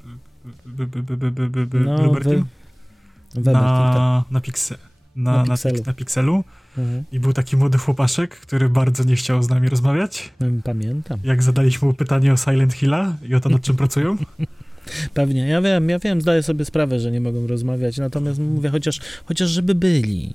No, Team? Weber, tak. Na, na, pikse, na, Na na, Pixelu. Mhm. I był taki młody chłopaszek, który bardzo nie chciał z nami rozmawiać. Mm, Pamiętam. Jak zadaliśmy mu pytanie o Silent Hilla i o to, nad czym pracują. Pewnie, ja wiem, ja wiem, zdaję sobie sprawę, że nie mogą rozmawiać, natomiast mówię, chociaż, chociaż żeby byli.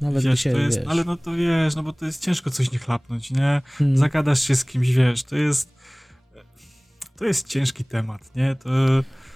Nawet by Wiesz, się, to jest, wiesz, ale no to wiesz, no bo to jest ciężko coś nie chlapnąć, nie? hmm, Zagadasz się z kimś, wiesz, to jest... To jest ciężki temat, nie? To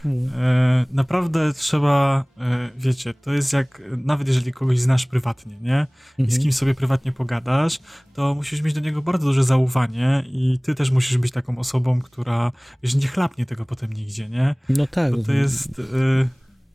hmm, e, naprawdę trzeba, e, wiecie, to jest jak, nawet jeżeli kogoś znasz prywatnie, nie? I z mhm. kim sobie prywatnie pogadasz, to musisz mieć do niego bardzo duże zaufanie i ty też musisz być taką osobą, która, wiesz, nie chlapnie tego potem nigdzie, nie? No tak, Bo to jest... E,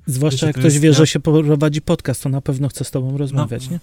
zwłaszcza wiecie, jak to ktoś jest wie, że się prowadzi podcast, to na pewno chce z tobą rozmawiać, nie?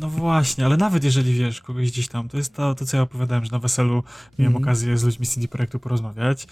No właśnie, ale nawet jeżeli wiesz, kogoś gdzieś tam, to jest to, to co ja opowiadałem, że na weselu miałem Mhm. okazję z ludźmi CD Projektu porozmawiać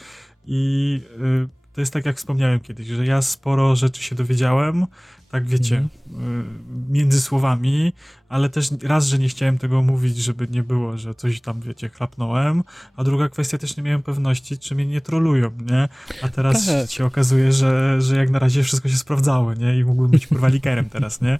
i y, to jest tak jak wspomniałem kiedyś, że ja sporo rzeczy się dowiedziałem, tak wiecie, mm. między słowami, ale też raz, że nie chciałem tego mówić, żeby nie było, że coś tam, wiecie, chlapnąłem, a druga kwestia też nie miałem pewności, czy mnie nie trolują, nie? A teraz tak. się okazuje, że, że jak na razie wszystko się sprawdzało, nie? I mógłbym być kurwa likerem teraz, nie?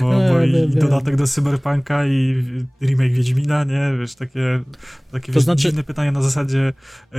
Bo, bo i, i, dodatek do Cyberpunka i remake Wiedźmina, nie? Wiesz, takie, takie to znaczy... dziwne pytania na zasadzie y,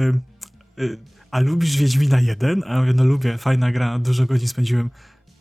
y, a lubisz Wiedźmina 1? A ja mówię, no lubię, fajna gra, dużo godzin spędziłem.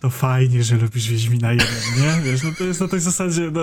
To fajnie, że lubisz Wiedźmina 1, nie? Wiesz, no to jest na tej zasadzie, no.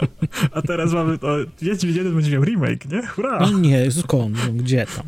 A teraz mamy to, Wiedźmin 1 będzie miał remake, nie? Hurra! No nie, skąd? No, gdzie tam?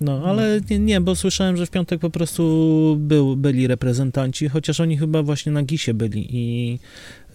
No, ale nie, nie, bo słyszałem, że w piątek po prostu był, byli reprezentanci, chociaż oni chyba właśnie na Gisie byli i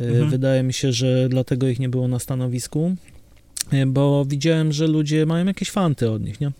y, mhm. wydaje mi się, że dlatego ich nie było na stanowisku, y, bo widziałem, że ludzie mają jakieś fanty od nich, nie?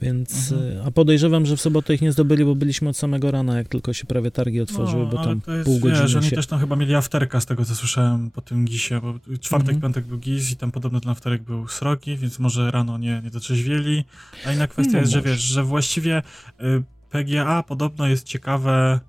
Więc, mhm. a podejrzewam, że w sobotę ich nie zdobyli, bo byliśmy od samego rana, jak tylko się prawie targi otworzyły, no, bo tam jest, pół godziny wiesz, oni się... też tam chyba mieli afterka z tego, co słyszałem po tym gisie, bo czwartek, mhm. piątek był gis i tam podobno ten afterek był srogi, więc może rano nie, nie dotrzeźwieli. A inna kwestia no, jest, może. że wiesz, że właściwie y, PGA podobno jest ciekawe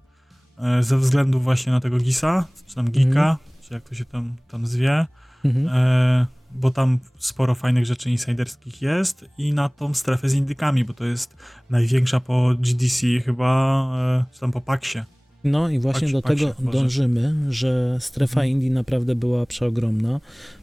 y, ze względu właśnie na tego gisa, czy tam gika, mhm. czy jak to się tam, tam zwie. Mhm. Y, bo tam sporo fajnych rzeczy insiderskich jest i na tą strefę z indykami, bo to jest największa po GDC chyba, e, czy tam po Paxie. No i właśnie do tego dążymy, że strefa hmm. Indii naprawdę była przeogromna,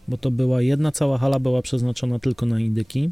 bo to była jedna cała hala była przeznaczona tylko na indyki.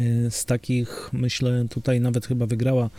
E, z takich, myślę, tutaj nawet chyba wygrała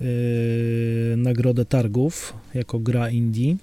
yy, nagrodę targów jako gra Indii.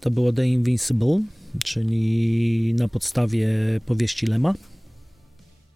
To było The Invincible, czyli na podstawie powieści Lema,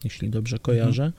jeśli dobrze kojarzę.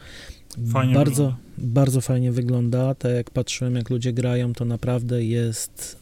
Mhm. Fajnie bardzo, wygląda. bardzo fajnie wygląda. Tak jak patrzyłem, jak ludzie grają, to naprawdę jest,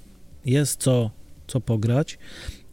jest co, co pograć.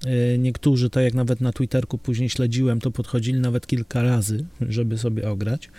E, niektórzy, tak jak nawet na Twitterku później śledziłem, to podchodzili nawet kilka razy, żeby sobie ograć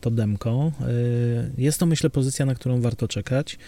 to demko. E, jest to, myślę, pozycja, na którą warto czekać.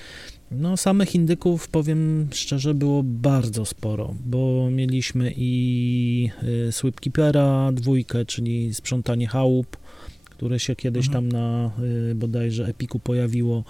No, samych indyków, powiem szczerze, było bardzo sporo, bo mieliśmy i y, Sweepkeepera dwójkę, czyli sprzątanie chałup, które się kiedyś mhm. tam na y, bodajże Epiku pojawiło.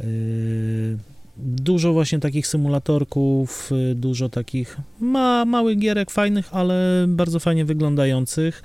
Y, dużo właśnie takich symulatorków, dużo takich ma, małych gierek fajnych, ale bardzo fajnie wyglądających.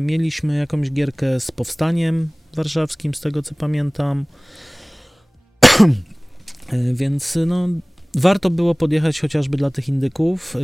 Mieliśmy jakąś gierkę z powstaniem warszawskim, z tego co pamiętam. E, więc no, warto było podjechać chociażby dla tych indyków. E,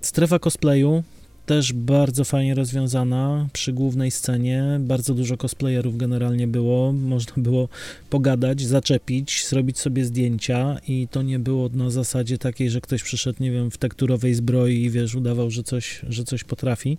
strefa cosplayu też bardzo fajnie rozwiązana przy głównej scenie. Bardzo dużo cosplayerów generalnie było. Można było pogadać, zaczepić, zrobić sobie zdjęcia i to nie było na zasadzie takiej, że ktoś przyszedł, nie wiem, w tekturowej zbroi i wiesz, udawał, że coś, że coś potrafi.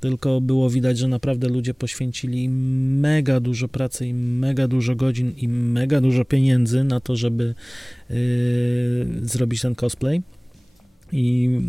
Tylko było widać, że naprawdę ludzie poświęcili mega dużo pracy i mega dużo godzin i mega dużo pieniędzy na to, żeby yy, zrobić ten cosplay. I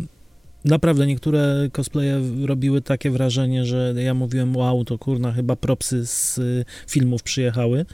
Naprawdę niektóre cosplaye robiły takie wrażenie, że ja mówiłem, wow, to kurna, chyba propsy z y, filmów przyjechały,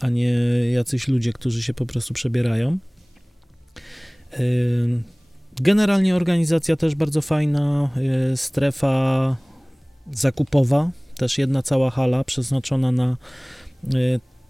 a nie jacyś ludzie, którzy się po prostu przebierają. Y, generalnie organizacja też bardzo fajna, y, strefa zakupowa, też jedna cała hala przeznaczona na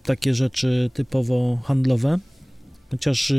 takie rzeczy typowo handlowe. Chociaż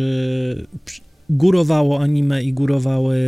górowało anime i górowały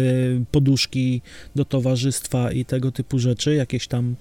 poduszki do towarzystwa i tego typu rzeczy, jakieś tam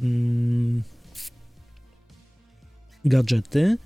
mm, gadżety.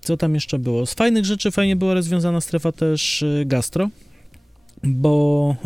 Co tam jeszcze było? Z fajnych rzeczy fajnie była rozwiązana strefa też y, gastro, bo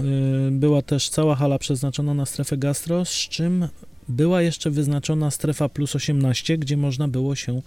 y, była też cała hala przeznaczona na strefę gastro, z czym była jeszcze wyznaczona strefa plus 18, gdzie można było się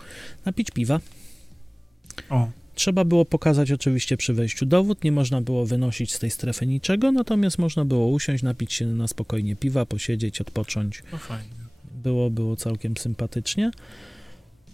napić piwa. O. Trzeba było pokazać oczywiście przy wejściu dowód, nie można było wynosić z tej strefy niczego, natomiast można było usiąść, napić się na spokojnie piwa, posiedzieć, odpocząć. No fajnie. Było, było całkiem sympatycznie.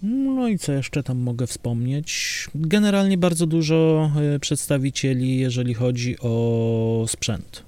No i co jeszcze tam mogę wspomnieć? Generalnie bardzo dużo e, przedstawicieli, jeżeli chodzi o sprzęt.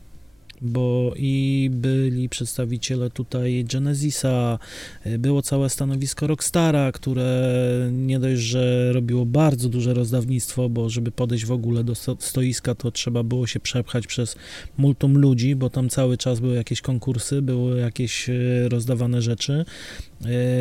Bo i byli przedstawiciele tutaj Genesisa, y, było całe stanowisko Rockstara, które nie dość, że robiło bardzo duże rozdawnictwo, bo żeby podejść w ogóle do stoiska, to trzeba było się przepchać przez multum ludzi, bo tam cały czas były jakieś konkursy, były jakieś y, rozdawane rzeczy.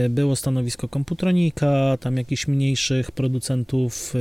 Y, było stanowisko komputronika, tam jakichś mniejszych producentów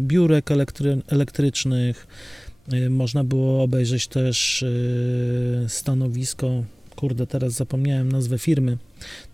biurek elektry elektrycznych, można było obejrzeć też y, stanowisko, kurde, teraz zapomniałem nazwę firmy,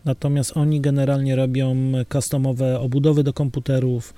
natomiast oni generalnie robią customowe obudowy do komputerów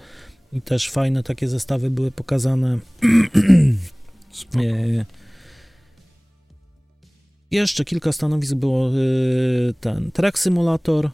i też fajne takie zestawy były pokazane. Spoko. Y, jeszcze kilka stanowisk było ten Track Simulator,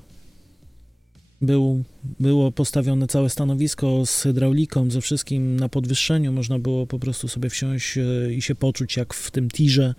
był, było postawione całe stanowisko z hydrauliką, ze wszystkim na podwyższeniu. Można było po prostu sobie wsiąść e, i się poczuć jak w tym tirze.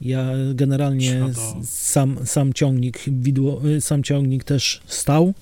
Ja generalnie sam, sam, ciągnik, widło, e, sam ciągnik też stał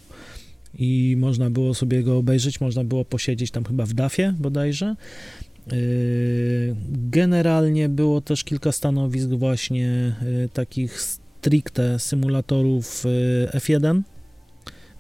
i można było sobie go obejrzeć, można było posiedzieć tam chyba w dafie bodajże. E, generalnie było też kilka stanowisk właśnie takich stricte symulatorów F1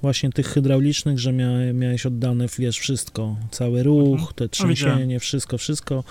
właśnie tych hydraulicznych, że mia, miałeś oddane, wiesz, wszystko, cały ruch, mhm. te trzęsienie, wszystko, wszystko.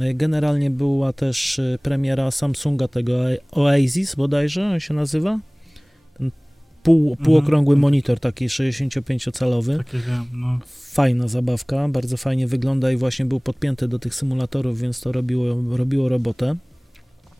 E, generalnie była też e, premiera Samsunga, tego Oasis bodajże się nazywa. Ten pół, mhm. półokrągły monitor, taki 65-calowy. Takie wiem, no. Fajna zabawka, bardzo fajnie wygląda i właśnie był podpięty do tych symulatorów, więc to robiło, robiło robotę.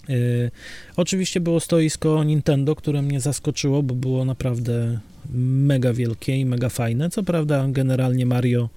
Yy, oczywiście było stoisko Nintendo, które mnie zaskoczyło, bo było naprawdę mega wielkie i mega fajne. Co prawda, generalnie Mario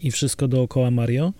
i wszystko dookoła Mario.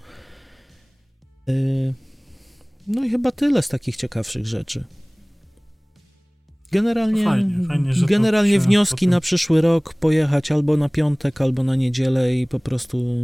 Yy, no i chyba tyle z takich ciekawszych rzeczy. Generalnie, fajnie, fajnie, generalnie wnioski potem... na przyszły rok pojechać albo na piątek, albo na niedzielę i po prostu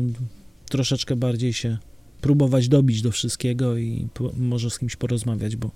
troszeczkę bardziej się próbować dobić do wszystkiego i może z kimś porozmawiać, bo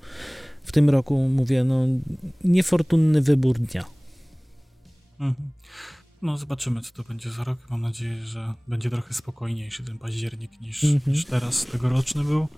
w tym roku mówię, no niefortunny wybór dnia. Mhm. No, zobaczymy, co to będzie za rok. Mam nadzieję, że będzie trochę spokojniejszy ten październik niż, mhm. niż teraz tegoroczny był.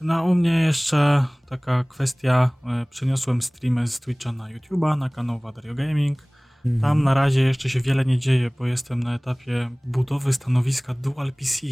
No, u mnie jeszcze taka kwestia. E, przeniosłem streamy z Twitcha na YouTube'a, na kanał Wadario Gaming. Mhm. Tam na razie jeszcze się wiele nie dzieje, bo jestem na etapie budowy stanowiska Dual PC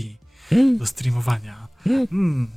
mm. do streamowania. Mm. mm.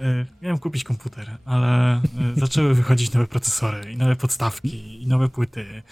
E, miałem kupić komputer, ale e, zaczęły wychodzić nowe procesory i nowe podstawki i nowe płyty.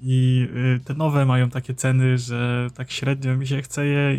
I e, te nowe mają takie ceny, że tak średnio mi się chce je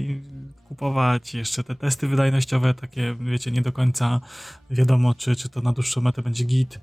kupować. Jeszcze te testy wydajnościowe, takie wiecie, nie do końca wiadomo, czy, czy to na dłuższą metę będzie git.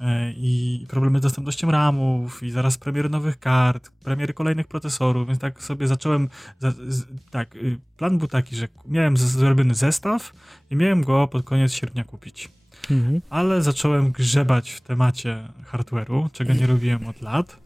E, I problemy z dostępnością RAMów, i zaraz premiery nowych kart, premiery kolejnych procesorów, więc tak sobie zacząłem. Za, z, tak, y, plan był taki, że miałem zrobiony zestaw i miałem go pod koniec sierpnia kupić. Mhm. Ale zacząłem grzebać w temacie hardware'u, czego nie robiłem od lat.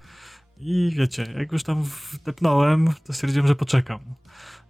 I wiecie, jak już tam wdepnąłem, to stwierdziłem, że poczekam.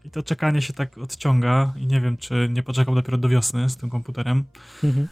I to czekanie się tak odciąga i nie wiem, czy nie poczekał dopiero do wiosny z tym komputerem. Mhm.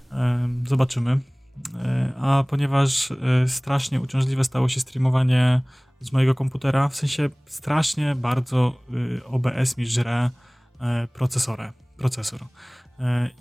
Zobaczymy. E, a ponieważ e, strasznie uciążliwe stało się streamowanie z mojego komputera, w sensie strasznie bardzo y, OBS mi żre e, procesorę, procesor.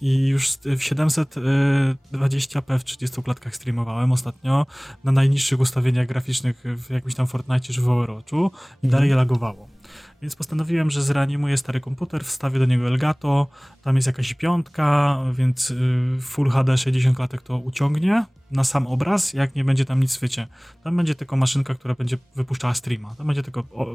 I już w 720p w 30 klatkach streamowałem ostatnio na najniższych ustawieniach graficznych w jakimś tam Fortnite czy w Overwatchu i mhm. dalej lagowało. Więc postanowiłem, że zreanimuję stary komputer, wstawię do niego Elgato, tam jest jakaś piątka, więc y, Full HD 60 klatek to uciągnie na sam obraz, jak nie będzie tam nic wiecie. Tam będzie tylko maszynka, która będzie wypuszczała streama. Tam będzie tylko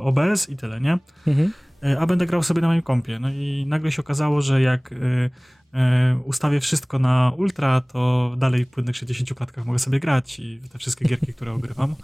OBS i tyle, nie? Mhm. Y, a będę grał sobie na moim kompie. No i nagle się okazało, że jak y, ustawię wszystko na ultra, to dalej w płynnych 60 klatkach mogę sobie grać i te wszystkie gierki, które ogrywam.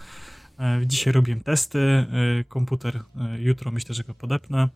E, dzisiaj robiłem testy, e, komputer e, jutro myślę, że go podepnę,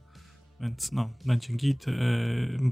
więc no, będzie git.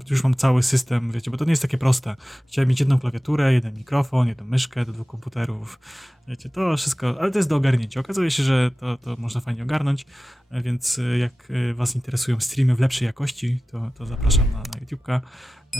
Już mam cały system, wiecie, bo to nie jest takie proste. Chciałem mieć jedną klawiaturę, jeden mikrofon, jedną myszkę do dwóch komputerów. Wiecie, to wszystko, ale to jest do ogarnięcia. Okazuje się, że to, to można fajnie ogarnąć, więc jak was interesują streamy w lepszej jakości, to, to zapraszam na, na YouTube'ka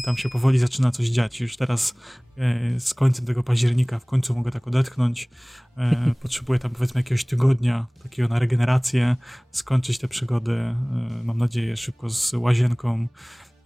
tam się powoli zaczyna coś dziać. Już teraz e, z końcem tego października w końcu mogę tak odetchnąć. E, potrzebuję tam powiedzmy jakiegoś tygodnia takiego na regenerację, skończyć te przygody, e, mam nadzieję, szybko z łazienką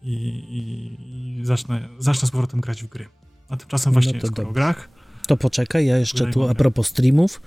i, i, i zacznę, zacznę z powrotem grać w gry. A tymczasem no właśnie no skoro o grach, To poczekaj, ja jeszcze tu a propos streamów,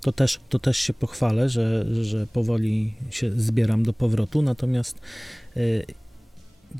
to też, to też się pochwalę, że, że powoli się zbieram do powrotu, natomiast y,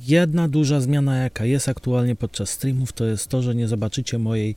jedna duża zmiana, jaka jest aktualnie podczas streamów, to jest to, że nie zobaczycie mojej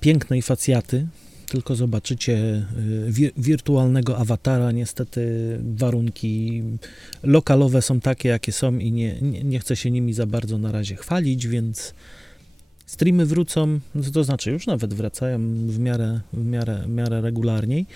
pięknej facjaty, tylko zobaczycie y, wirtualnego awatara. Niestety warunki lokalowe są takie, jakie są i nie, nie, nie chcę się nimi za bardzo na razie chwalić, więc streamy wrócą, to znaczy już nawet wracają w miarę, w miarę, w miarę regularniej,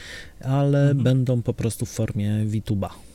ale mhm. będą po prostu w formie VTube'a.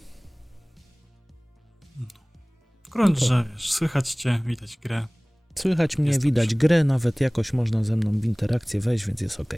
Grunt, no że wiesz, słychać cię, widać grę. Słychać mnie, widać grę, nawet jakoś można ze mną w interakcję wejść, więc jest ok.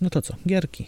No to co, gierki.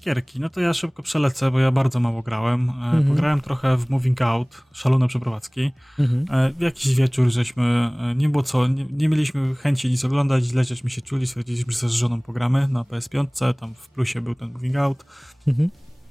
Gierki, no to ja szybko przelecę, bo ja bardzo mało grałem. E, mhm. Pograłem trochę w Moving Out, szalone przeprowadzki. Mhm. E, w jakiś wieczór żeśmy, e, nie było co, nie, nie, mieliśmy chęci nic oglądać, źle żeśmy się czuli, stwierdziliśmy, że z żoną pogramy na PS5, tam w plusie był ten Moving Out. Mhm.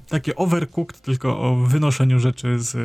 Takie overcooked, tylko o wynoszeniu rzeczy z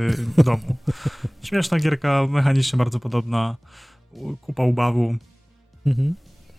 domu. Śmieszna gierka, mechanicznie bardzo podobna, kupa ubawu. Mhm.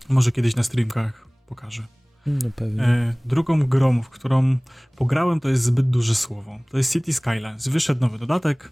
Może kiedyś na streamkach pokażę. No pewnie. E, drugą grą, w którą pograłem, to jest zbyt duże słowo. To jest City Skylines. Wyszedł nowy dodatek.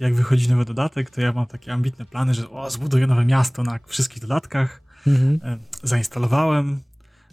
Jak wychodzi nowy dodatek, to ja mam takie ambitne plany, że o, zbuduję nowe miasto na wszystkich dodatkach. Mhm. E, zainstalowałem,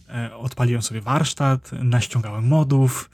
e, odpaliłem sobie warsztat, naściągałem modów,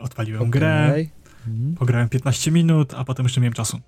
odpaliłem okay. grę, mhm. pograłem 15 minut, a potem jeszcze miałem czasu.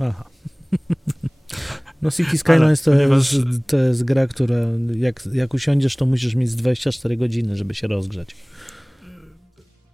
Aha. No City Skylines to, ponieważ... jest, to jest gra, która jak, jak usiądziesz, to musisz mieć z 24 godziny, żeby się rozgrzać.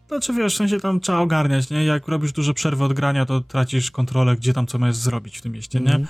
Znaczy wiesz, w sensie tam trzeba ogarniać, nie? Jak robisz duże przerwy od grania, to tracisz kontrolę, gdzie tam co masz zrobić w tym mieście, nie? Mm.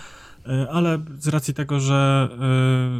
Ale z racji tego, że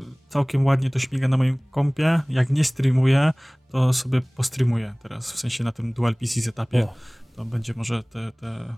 y, całkiem ładnie to śmiga na moim kompie, jak nie streamuję, to sobie postreamuję teraz, w sensie na tym dual PC etapie. O. To będzie może te, te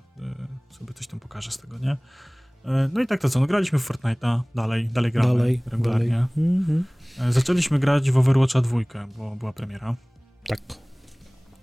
y, sobie coś tam pokażę z tego, nie? E, no i tak to co, no graliśmy w Fortnite'a dalej, dalej gramy dalej, regularnie. Dalej. Mhm. E, zaczęliśmy grać w Overwatcha 2, bo była premiera. Tak.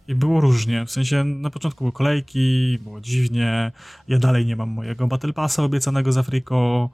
I było różnie, w sensie na początku były kolejki, było dziwnie, ja dalej nie mam mojego Battle Passa obiecanego z Afriko,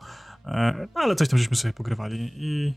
e, no ale coś tam żeśmy sobie pogrywali i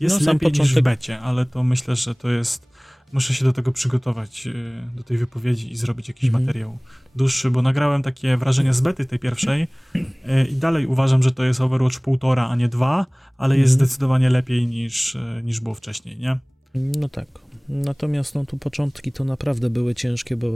jest no, lepiej początek... niż w becie, ale to myślę, że to jest muszę się do tego przygotować, y, do tej wypowiedzi i zrobić jakiś mhm. materiał dłuższy, bo nagrałem takie wrażenia z bety tej pierwszej y, i dalej uważam, że to jest Overwatch półtora, a nie dwa, ale jest mhm. zdecydowanie lepiej niż, y, niż było wcześniej, nie? No tak. Natomiast no tu początki to naprawdę były ciężkie, bo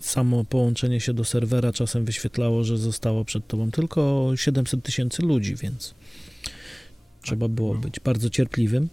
samo połączenie się do serwera czasem wyświetlało, że zostało przed tobą tylko 700 tysięcy ludzi, więc trzeba tak, było no. być bardzo cierpliwym.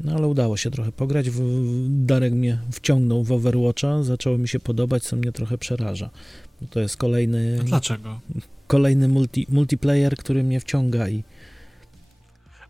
No ale udało się trochę pograć. Darek mnie wciągnął w Overwatcha, zaczęło mi się podobać, co mnie trochę przeraża. To jest kolejny. Dlaczego? Kolejny multi, multiplayer, który mnie wciąga i.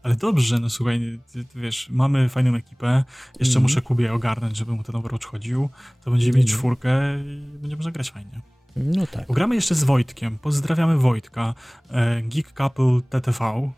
Ale dobrze, no słuchaj, wiesz, mamy fajną ekipę. Jeszcze mm. muszę Kubie ogarnąć, żeby mu ten Overwatch chodził. To będziemy mieć mm. czwórkę i będzie można grać fajnie. No tak. Pogramy jeszcze z Wojtkiem. Pozdrawiamy Wojtka. E, Geek Couple TTV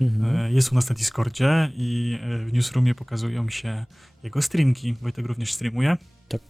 Mhm. E, jest u nas na Discordzie i e, w newsroomie pokazują się jego streamki. Wojtek również streamuje. Tak.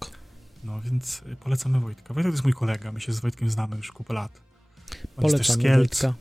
No więc polecamy Wojtka. Wojtek to jest mój kolega, my się z Wojtkiem znamy już kupę lat. On Polecamy Wojtka.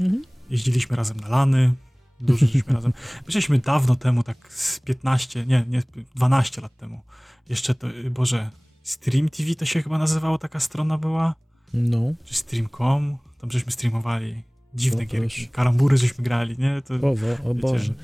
Mhm. Jeździliśmy razem na lany, dużo żeśmy razem. Byliśmy dawno temu, tak z 15, nie, nie, 12 lat temu. Jeszcze to, Boże, Stream TV to się chyba nazywało, taka strona była? No. Czy Stream.com? Tam żeśmy streamowali Dziwne no, gierki. Karambury żeśmy grali, nie? To, o, o Boże.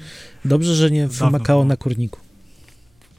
Dobrze, że nie wymakało na kurniku.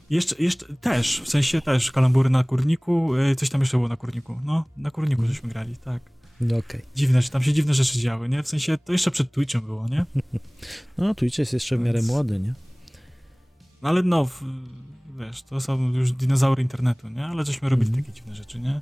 Jeszcze, jeszcze też, w sensie też kalambury na kurniku, y, coś tam jeszcze było na kurniku. No, na kurniku mm. żeśmy grali, tak. No. Okay. Dziwne, tam się dziwne rzeczy działy, nie? W sensie to jeszcze przed Twitchem było, nie? No, Twitch jest jeszcze w miarę Więc... młody, nie? No ale no, wiesz, to są już dinozaury internetu, nie? Ale żeśmy robili mm. takie dziwne rzeczy, nie?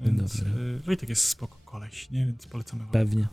Więc y, Wojtek jest spoko koleś, nie? Więc polecamy wam. Pewnie.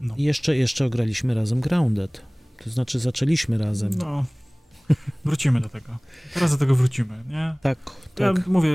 No. I jeszcze, jeszcze ograliśmy razem Grounded. To znaczy zaczęliśmy razem. No. Wrócimy do tego. Teraz do tego wrócimy, nie? Tak, tak. Ja mówię,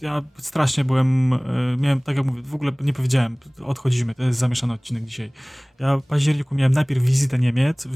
ja strasznie byłem, e, miałem, tak jak mówię, w ogóle nie powiedziałem, odchodzimy, to jest zamieszany odcinek dzisiaj. Ja w październiku miałem najpierw wizytę Niemiec,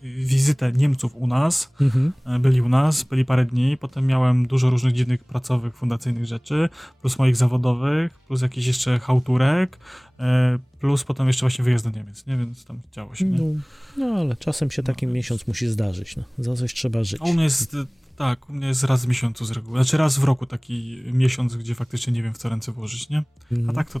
wizytę Niemców u nas, mhm. E, byli u nas, byli parę dni, potem miałem dużo różnych dziwnych pracowych, fundacyjnych rzeczy, plus moich zawodowych, plus jakiś jeszcze hałturek, e, plus potem jeszcze właśnie wyjazd do Niemiec, nie? Więc tam działo się, nie? No, no ale czasem się taki no, miesiąc musi zdarzyć, no. Za coś trzeba żyć. On jest Tak, u mnie jest raz w miesiącu z reguły. Znaczy raz w roku taki miesiąc, gdzie faktycznie nie wiem w co ręce włożyć, nie? A Mhm. tak to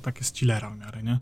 tak jest chillera w miarę, nie?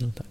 No tak.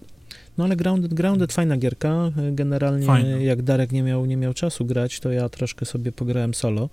No ale Grounded, Grounded fajna gierka. Generalnie jak Darek nie miał, nie miał czasu grać, to ja troszkę sobie pograłem solo.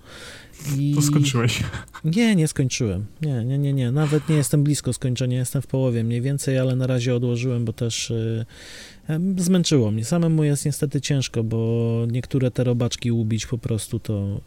I... To skończyłeś. Nie, nie skończyłem. Nie, nie, nie, nie. Nawet nie jestem blisko skończenia, jestem w połowie mniej więcej, ale na razie odłożyłem, bo też y, zmęczyło mnie. Samemu jest niestety ciężko, bo niektóre te robaczki ubić po prostu to...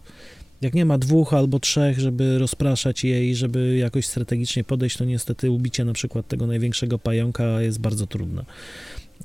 Jak nie ma dwóch albo trzech, żeby rozpraszać je i żeby jakoś strategicznie podejść, to niestety ubicie na przykład tego największego pająka jest bardzo trudne.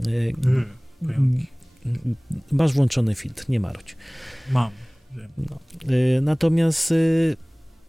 Y, Yy, pająki. Masz włączony filtr, nie marudź. Mam. No. Y, Natomiast y,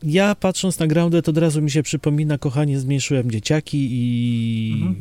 ja patrząc na Grounded od razu mi się przypomina, kochanie, zmniejszyłem dzieciaki i, Mhm.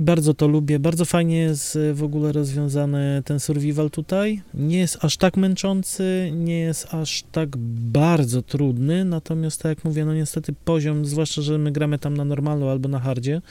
i bardzo to lubię. Bardzo fajnie jest y, w ogóle rozwiązany ten survival tutaj. Nie jest aż tak męczący, nie jest aż tak bardzo trudny, natomiast tak jak mówię, no niestety poziom, zwłaszcza, że my gramy tam na normalu albo na hardzie,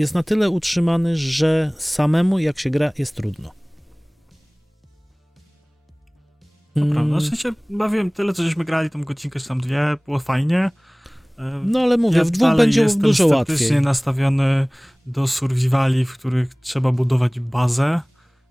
jest na tyle utrzymany, że samemu jak się gra jest trudno. To Mm. prawda. W sensie bawiłem tyle, co żeśmy grali, tą godzinkę czy tam dwie, było fajnie. No ale mówię, ja w dwóch będzie jestem dużo łatwiej. nastawiony do survivali, w których trzeba budować bazę.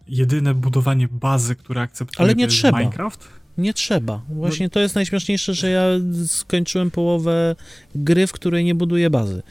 Jedyne budowanie bazy, które akceptuję, Ale nie trzeba. Minecraft. Nie trzeba. Właśnie to jest najśmieszniejsze, że ja skończyłem połowę gry, w której nie buduję bazy.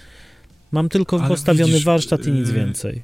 Mam tylko Ale postawiony widzisz, warsztat i nic yy, więcej.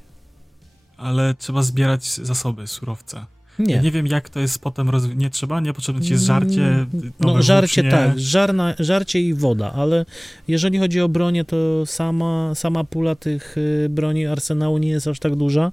Ale trzeba zbierać zasoby, surowce. Nie. Ja nie wiem, jak to jest potem rozwi- Nie trzeba? Nie potrzebne ci jest żarcie? Mm, No nowe żarcie włócznie? tak, żarna, żarcie i woda, ale jeżeli chodzi o bronię, to sama, sama pula tych y, broni arsenału nie jest aż tak duża.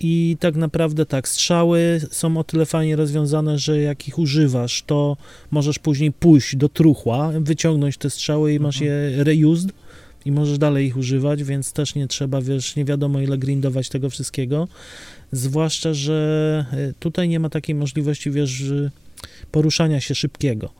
I tak naprawdę tak, strzały są o tyle fajnie rozwiązane, że jak ich używasz, to możesz później pójść do truchła, wyciągnąć te strzały i masz Mhm. je reused i możesz dalej ich używać, więc też nie trzeba, wiesz, nie wiadomo ile grindować tego wszystkiego. Zwłaszcza, że y, tutaj nie ma takiej możliwości, wiesz, poruszania się szybkiego.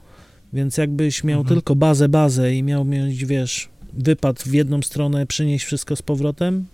Więc jakbyś miał Mhm. tylko bazę, bazę i miał mieć, wiesz, wypad w jedną stronę, przynieść wszystko z powrotem,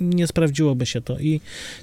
nie sprawdziłoby się to. I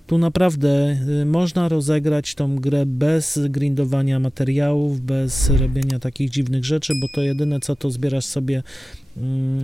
tu naprawdę y, można rozegrać tą grę bez grindowania materiałów, bez robienia takich dziwnych rzeczy, bo to jedyne co to zbierasz sobie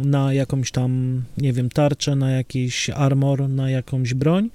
na jakąś tam, nie wiem, tarczę, na jakiś armor, na jakąś broń.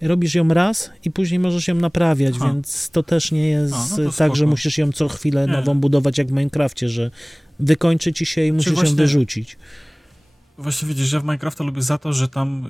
Robisz ją raz i później możesz ją naprawiać, Aha. więc to też nie jest A, no tak, że spoko. musisz ją co chwilę Nie. nową budować jak w Minecrafcie, że wykończy ci się i musisz ją właśnie- wyrzucić. Właśnie widzisz, że w Minecrafta lubię za to, że tam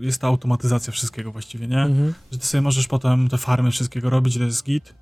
y, jest ta automatyzacja wszystkiego właściwie, nie? Mhm. Że ty sobie możesz potem te farmy wszystkiego robić, to jest git.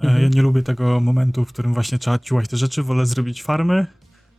E, Mhm. Ja nie lubię tego momentu, w którym właśnie trzeba ciułać te rzeczy, wolę zrobić farmy,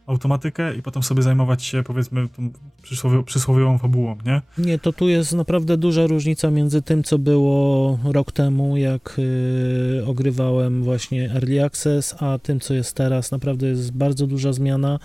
automatykę i potem sobie zajmować się powiedzmy tą przysłowi- przysłowiową fabułą, nie? Nie, to tu jest naprawdę duża różnica między tym, co było rok temu, jak y, ogrywałem właśnie Early Access, a tym, co jest teraz. Naprawdę jest bardzo duża zmiana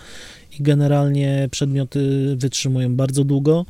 i generalnie przedmioty wytrzymują bardzo długo.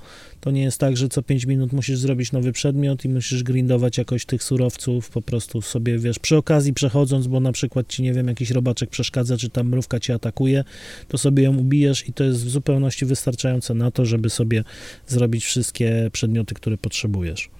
To nie jest tak, że co 5 minut musisz zrobić nowy przedmiot i musisz grindować jakoś tych surowców, po prostu sobie, wiesz, przy okazji przechodząc, bo na przykład ci, nie wiem, jakiś robaczek przeszkadza, czy tam mrówka cię atakuje, to sobie ją ubijesz i to jest w zupełności wystarczające na to, żeby sobie zrobić wszystkie przedmioty, które potrzebujesz.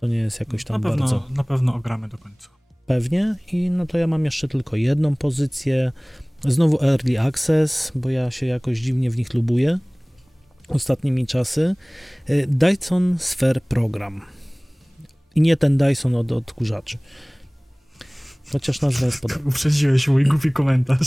To nie jest jakoś tam na pewno, bardzo na pewno ogramy do końca. pewnie. I no to ja mam jeszcze tylko jedną pozycję. Znowu Early Access, bo ja się jakoś dziwnie w nich lubuję ostatnimi czasy. Y, Dyson Sphere Program. I nie ten Dyson od odkurzaczy. Chociaż nazwa jest podobna. Uprzedziłeś mój głupi komentarz.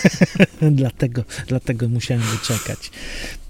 dlatego, dlatego musiałem wyczekać.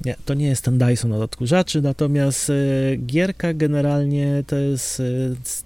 Nie, to nie jest ten Dyson od odkurzaczy, natomiast e, gierka generalnie to jest. S-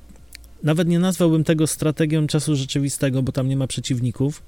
nawet nie nazwałbym tego strategią czasu rzeczywistego, bo tam nie ma przeciwników.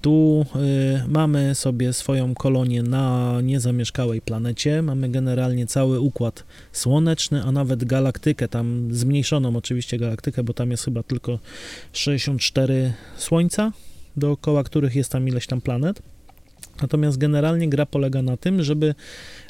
Tu e, mamy sobie swoją kolonię na niezamieszkałej planecie. Mamy generalnie cały układ słoneczny, a nawet galaktykę, tam zmniejszoną oczywiście galaktykę, bo tam jest chyba tylko 64 słońca dookoła których jest tam ileś tam planet. Natomiast generalnie gra polega na tym, żeby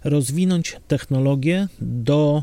rozwinąć technologię do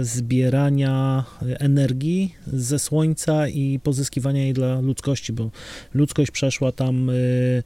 y, zbierania energii ze Słońca i pozyskiwania jej dla ludzkości, bo ludzkość przeszła tam y,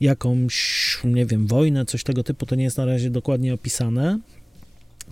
jakąś, nie wiem, wojnę, coś tego typu, to nie jest na razie dokładnie opisane.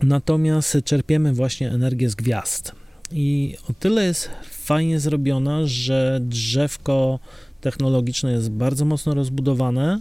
Natomiast czerpiemy właśnie energię z gwiazd. I o tyle jest fajnie zrobiona, że drzewko technologiczne jest bardzo mocno rozbudowane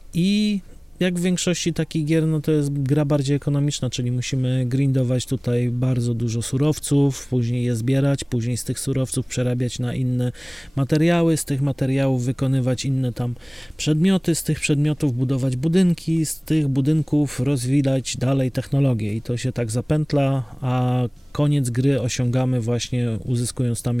i jak w większości takich gier, no to jest gra bardziej ekonomiczna, czyli musimy grindować tutaj bardzo dużo surowców, później je zbierać, później z tych surowców przerabiać na inne materiały, z tych materiałów wykonywać inne tam przedmioty, z tych przedmiotów budować budynki, z tych budynków rozwijać dalej technologię i to się tak zapętla, a koniec gry osiągamy właśnie uzyskując tam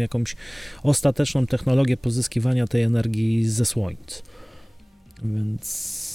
jakąś ostateczną technologię pozyskiwania tej energii ze słońc. Więc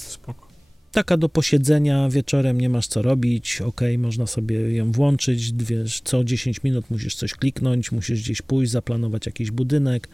taka do posiedzenia wieczorem, nie masz co robić, ok, można sobie ją włączyć, wiesz, co 10 minut musisz coś kliknąć, musisz gdzieś pójść, zaplanować jakiś budynek.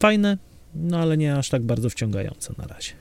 Fajne, no ale nie aż tak bardzo wciągające na razie.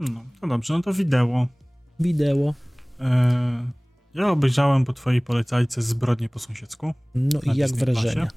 No, no dobrze, no to wideo. Wideo. E, ja obejrzałem po twojej polecajce Zbrodnie po sąsiedzku. No i jak wrażenie?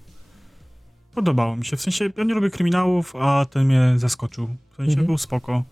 Podobało mi się, w sensie ja nie lubię kryminałów, a ten mnie zaskoczył. W sensie mhm. był spoko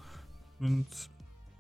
więc,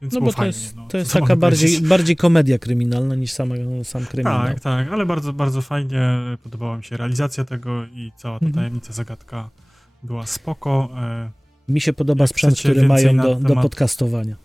więc no bo to jest, no, to jest taka bardziej, bardziej komedia kryminalna niż sama, sam kryminał. Tak, tak, ale bardzo, bardzo fajnie podobała mi się realizacja tego i cała ta mhm. tajemnica, zagadka była spoko. E, mi się podoba sprzęt, który mają do, do podcastowania.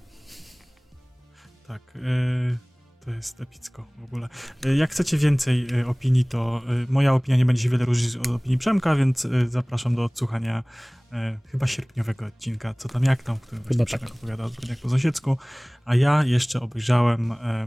Tak, e, to jest epicko w ogóle. E, jak chcecie więcej opinii, to moja opinia nie będzie się wiele różnić od opinii Przemka, więc zapraszam do odsłuchania e, chyba sierpniowego odcinka, co tam jak tam, w którym chyba tak. opowiada o zbrodniach po Zosiecku, a ja jeszcze obejrzałem e,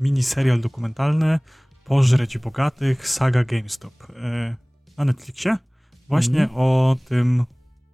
mini serial dokumentalny Pożreć Bogatych, Saga GameStop e, na Netflixie, właśnie mm o tym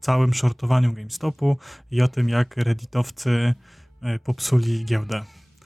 całym shortowaniu GameStopu i o tym, jak redditowcy e, popsuli giełdę.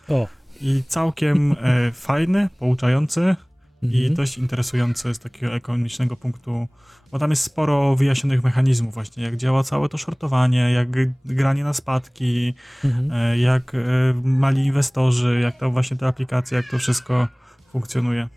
O. I całkiem e, fajny, pouczający, i mhm. dość interesujące z takiego ekonomicznego punktu, bo tam jest sporo wyjaśnionych mechanizmów właśnie, jak działa całe to shortowanie, jak granie na spadki, mhm. E, jak e, mali inwestorzy, jak tam właśnie te aplikacje, jak to wszystko funkcjonuje.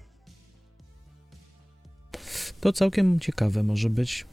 To całkiem ciekawe może być.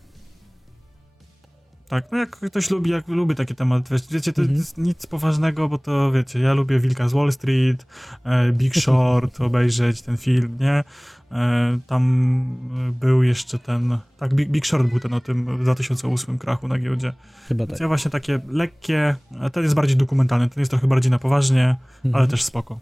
Tak, no jak ktoś lubi, jak lubi takie tematy, wiecie, to mhm. jest nic poważnego, bo to wiecie, ja lubię Wilka z Wall Street, e, Big Short, obejrzeć ten film, nie? E, tam był jeszcze ten, tak, Big, Big Short był ten o tym w 2008 krachu na giełdzie. Chyba tak. Więc ja właśnie takie lekkie, ten jest bardziej dokumentalny, ten jest trochę bardziej na poważnie, mhm. ale też spoko.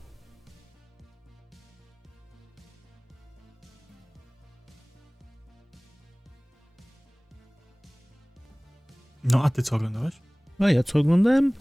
No a ty co oglądałeś? A ja co oglądałem?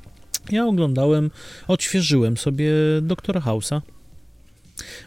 Ja oglądałem, odświeżyłem sobie Doktora House'a,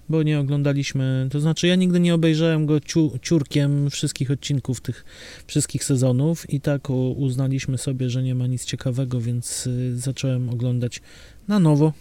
bo nie oglądaliśmy, to znaczy ja nigdy nie obejrzałem go ciu, ciurkiem wszystkich odcinków tych wszystkich sezonów i tak uznaliśmy sobie, że nie ma nic ciekawego, więc y, zacząłem oglądać na nowo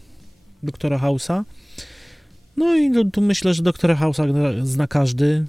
Doktora House'a. No i tu myślę, że Doktora House'a zna każdy,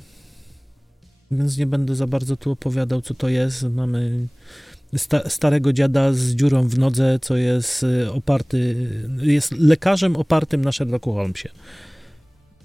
więc nie będę za bardzo tu opowiadał, co to jest. Mamy sta, starego dziada z dziurą w nodze, co jest y, oparty, jest lekarzem opartym na Sherlocku Holmesie.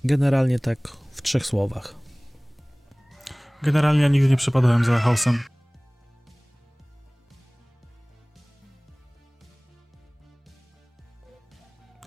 Generalnie tak w trzech słowach. Generalnie ja nigdy nie przepadałem za House'em.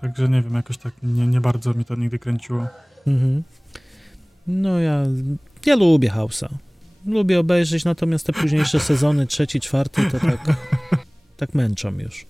Także nie wiem, jakoś tak nie, nie bardzo mi to nigdy kręciło. Mhm. No ja, ja lubię House'a lubię obejrzeć, natomiast te późniejsze sezony, trzeci, czwarty, to tak, tak męczą już.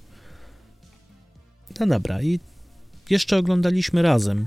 No dobra, i jeszcze oglądaliśmy razem.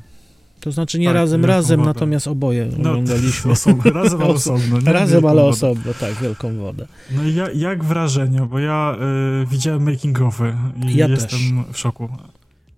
To znaczy nie tak, razem, razem, wodę. natomiast oboje no, oglądaliśmy. Osobno, razem, ale osobno. Nie? Razem, ale osobno, tak, wielką wodę. No i ja, jak wrażenie, bo ja y, widziałem making-offy i ja jestem też. w szoku.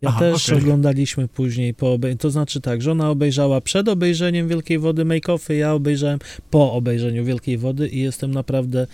Ja Aha, też okay. oglądaliśmy później po To znaczy tak, żona obejrzała przed obejrzeniem Wielkiej Wody make-offy, ja obejrzałem po obejrzeniu Wielkiej Wody i jestem naprawdę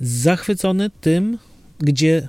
zachwycony tym, gdzie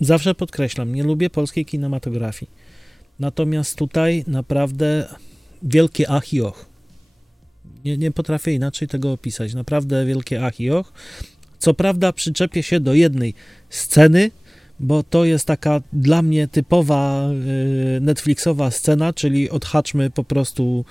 zawsze podkreślam, nie lubię polskiej kinematografii. Natomiast tutaj naprawdę wielkie ach i och. Nie, nie potrafię inaczej tego opisać. Naprawdę wielkie ach i och. Co prawda przyczepię się do jednej sceny, bo to jest taka dla mnie typowa y, Netflixowa scena, czyli odhaczmy po prostu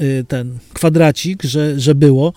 y, ten kwadracik, że, że było.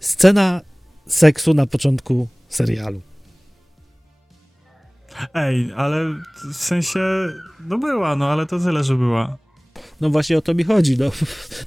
Scena seksu na początku serialu. Ej, ale w sensie, no była, no ale to tyle, że była. No właśnie o to mi chodzi. No.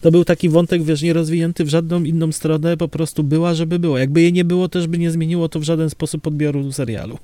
To był taki wątek, wiesz, nie rozwinięty w żadną inną stronę, po prostu była, żeby było. Jakby jej nie było, też by nie zmieniło to w żaden sposób odbioru serialu.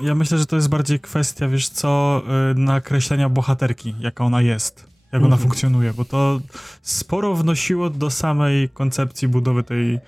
Ja myślę, że to jest bardziej kwestia, wiesz co, y, nakreślenia bohaterki, jaka ona jest, jak ona Mhm. funkcjonuje, bo to sporo wnosiło do samej koncepcji budowy tej,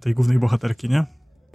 tej głównej bohaterki, nie?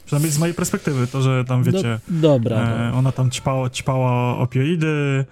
Przynajmniej z mojej perspektywy, to, że tam, wiecie, No, dobra. e, No. ona tam ćpała, ćpała opioidy,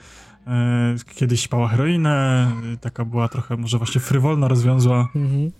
e, kiedyś ćpała heroinę, taka była trochę może właśnie frywolna, rozwiązła. Mhm.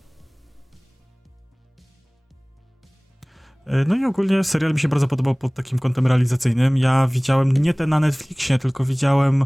No i ogólnie serial mi się bardzo podobał pod takim kątem realizacyjnym. Ja widziałem nie ten na Netflixie, tylko widziałem, e,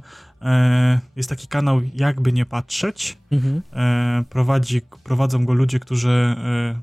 jest taki kanał Jakby Nie Patrzeć. Mhm. E, prowadzi, prowadzą go ludzie, którzy e,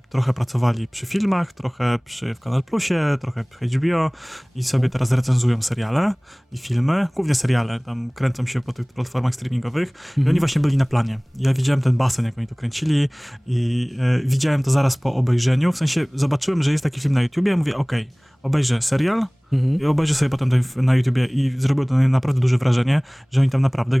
trochę pracowali przy filmach, trochę przy, w Kanal Plusie, trochę przy HBO i sobie teraz recenzują seriale i filmy, głównie seriale, tam kręcą się po tych platformach streamingowych i Mhm. oni właśnie byli na planie. Ja widziałem ten basen, jak oni to kręcili i e, widziałem to zaraz po obejrzeniu, w sensie zobaczyłem, że jest taki film na YouTubie, mówię, okej, obejrzę serial Mhm. i obejrzę sobie potem na YouTubie i zrobiło to naprawdę duże wrażenie, że oni tam naprawdę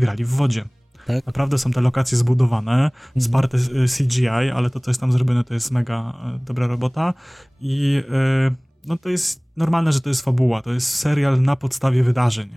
grali w wodzie. Tak. Naprawdę są te lokacje zbudowane, Mhm. sparte y, CGI, ale to, co jest tam zrobione, to jest mega e, dobra robota i e, no to jest normalne, że to jest fabuła, to jest serial na podstawie wydarzeń.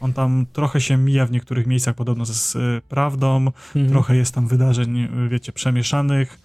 On tam trochę się mija w niektórych miejscach podobno ze z, e, prawdą, Mhm. trochę jest tam wydarzeń, y, wiecie, przemieszanych,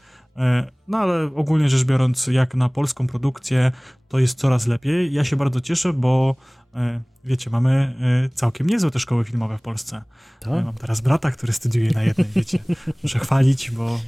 no ale ogólnie rzecz biorąc, jak na polską produkcję, to jest coraz lepiej. Ja się bardzo cieszę, bo e, wiecie, mamy e, całkiem niezłe te szkoły filmowe w Polsce. Tak? mam teraz brata, który studiuje na jednej, wiecie, muszę chwalić, bo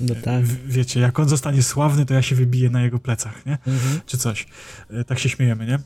No e, tak. wiecie, jak on zostanie sławny, to ja się wybiję na jego plecach, nie? Mhm. Czy coś. E, Tak się śmiejemy, nie?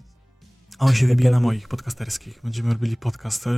A on się wybije na moich podcasterskich. Będziemy robili podcast e,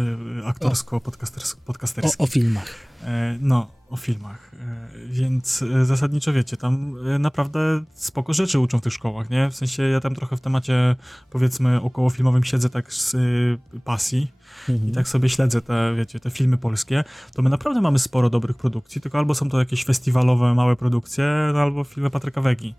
aktorsko-podcasterski. O, o filmach. E, No, o filmach. E, Więc e, zasadniczo wiecie, tam e, naprawdę spoko rzeczy uczą w tych szkołach, nie? W sensie ja tam trochę w temacie, powiedzmy, około filmowym siedzę tak z y, pasji Mhm. i tak sobie śledzę te, wiecie, te filmy polskie, to my naprawdę mamy sporo dobrych produkcji, tylko albo są to jakieś festiwalowe, małe produkcje, no, albo filmy Patryka Wegi.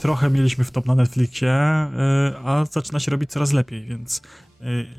Trochę mieliśmy w top na Netflixie, a zaczyna się robić coraz lepiej, więc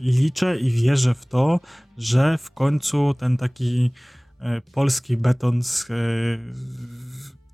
liczę i wierzę w to, że w końcu ten taki polski beton z e,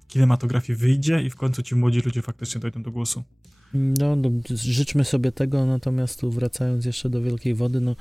kinematografii wyjdzie i w końcu ci młodzi ludzie faktycznie dojdą do głosu. No, no, życzmy sobie tego, natomiast tu wracając jeszcze do Wielkiej Wody, no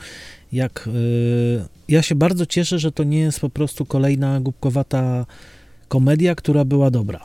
jak... y, ja się bardzo cieszę, że to nie jest po prostu kolejna głupkowata komedia, która była dobra.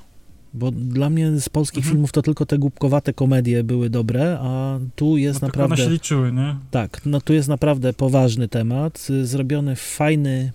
Bo dla mnie z polskich Mhm. filmów to tylko te głupkowate komedie były dobre, a tu jest No, tylko one naprawdę... się liczyły, nie? Tak, no tu jest naprawdę poważny temat, zrobiony w fajny,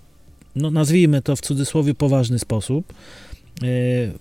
no nazwijmy to w cudzysłowie poważny sposób. Y,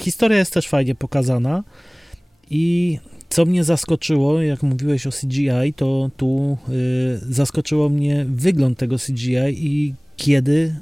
Historia jest też fajnie pokazana i co mnie zaskoczyło, jak mówiłeś o CGI, to tu y, zaskoczyło mnie wygląd tego CGI i kiedy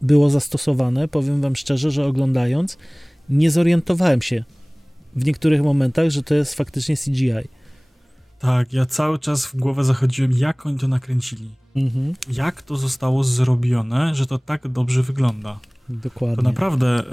było zastosowane. Powiem wam szczerze, że oglądając nie zorientowałem się w niektórych momentach, że to jest faktycznie CGI. Tak, ja cały czas w głowę zachodziłem, jak oni to nakręcili. Mhm, Jak to zostało zrobione, że to tak dobrze wygląda. dokładnie. To naprawdę e,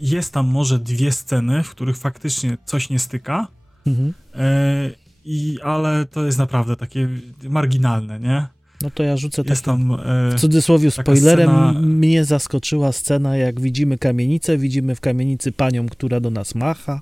jest tam może dwie sceny, w których faktycznie coś nie styka, Mhm. e, i, ale to jest naprawdę takie marginalne, nie? No to ja rzucę Jest takim, tam... E, w cudzysłowie spoilerem. scena- Mnie zaskoczyła scena, jak widzimy kamienicę, widzimy w kamienicy panią, która do nas macha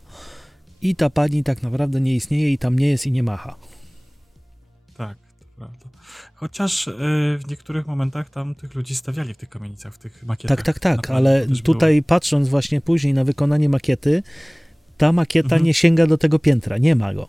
i ta pani tak naprawdę nie istnieje i tam nie jest i nie macha. tak, to prawda. Chociaż e, w niektórych momentach tam tych ludzi stawiali w tych kamienicach, w tych makietach. Tak, tak, tak, ale tutaj patrząc właśnie później na wykonanie makiety, ta makieta Mhm. nie sięga do tego piętra, nie ma go. Było.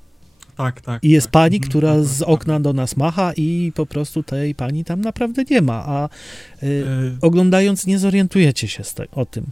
Tak, tak. I jest tak. pani, Mhm, która tak, z tak, okna do nas macha i po prostu tej pani tam naprawdę nie ma, a y, E, oglądając nie zorientujecie się z te, o tym.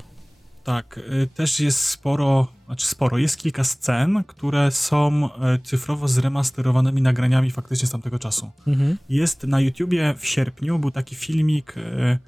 Tak, y, też jest sporo, znaczy sporo, jest kilka scen, które są e, cyfrowo zremasterowanymi nagraniami faktycznie z tamtego czasu. Mhm. Jest na YouTubie w sierpniu, był taki filmik e,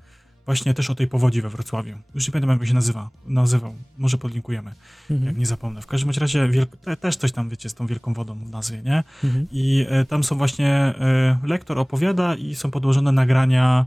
właśnie też o tej powodzi we Wrocławiu. Już nie pamiętam jak się nazywa, nazywał, może podlinkujemy, Mhm. jak nie zapomnę. W każdym razie wielk- te, też coś tam, wiecie, z tą wielką wodą w nazwie, nie? Mhm. I e, tam są właśnie, lektor opowiada i są podłożone nagrania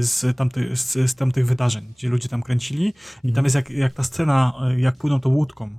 z, tamty, z, z tamtych wydarzeń, gdzie ludzie tam kręcili. I tam jest jak, jak ta scena, e, jak płyną tą łódką.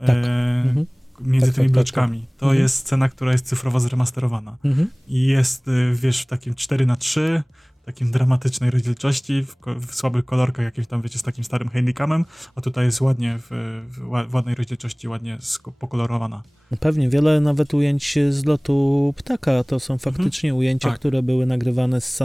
E, Tak. Mhm. między Tak, tymi tak, tak, bloczkami. To Mhm. jest scena, która jest cyfrowo zremasterowana. Mhm. I jest, y, wiesz, w takim 4 na 3 takim dramatycznej rozdzielczości, w, w słabych kolorkach, jakimś tam, wiecie, z takim starym handicamem, a tutaj jest ładnie, w, w, w ładnej rozdzielczości, ładnie pokolorowana. No Pewnie wiele nawet ujęć z lotu ptaka to są faktycznie ujęcia, Tak. które były nagrywane z,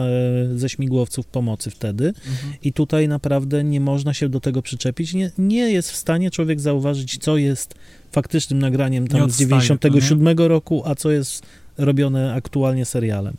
ze śmigłowców pomocy wtedy. I tutaj naprawdę nie można się do tego przyczepić. Nie, nie jest w stanie człowiek zauważyć, co jest faktycznym nagraniem Nie tam z odstaje to, 97 roku, a co jest robione aktualnie serialem.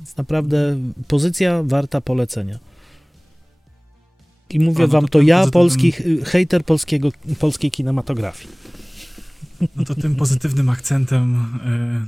Więc naprawdę pozycja warta polecenia. I mówię A, no wam, to to ja, pozytywnym- polski, hejter polskiego, polskiej kinematografii. No to tym pozytywnym akcentem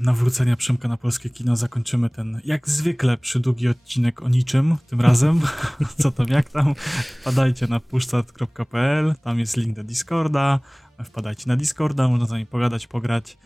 y, nawrócenia Przemka na polskie kino zakończymy ten, jak zwykle, przydługi odcinek o niczym, tym razem. Co tam, jak tam? Wpadajcie na pushstart.pl, tam jest link do Discorda, wpadajcie na Discorda, można z nami pogadać, pograć.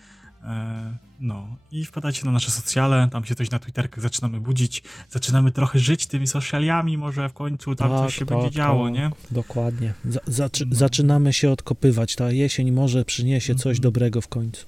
E, No i wpadajcie na nasze socjale, tam się coś na Twitterkach zaczynamy budzić, zaczynamy trochę żyć tymi socialami, może w końcu tam Tak, coś się tak, będzie działo, tak. nie? Dokładnie. Za, zaczy, No. Zaczynamy się odkopywać. Ta jesień może przyniesie coś Mhm. dobrego w końcu.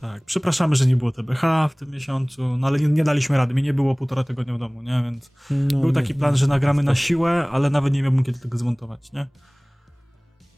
Tak, przepraszamy, że nie było TBH w tym miesiącu, no ale nie, nie daliśmy rady, mnie nie było półtora tygodnia w domu, nie, więc No, był nie- taki plan, że nagramy na siłę, ale nawet nie miałbym kiedy tego zmontować, nie?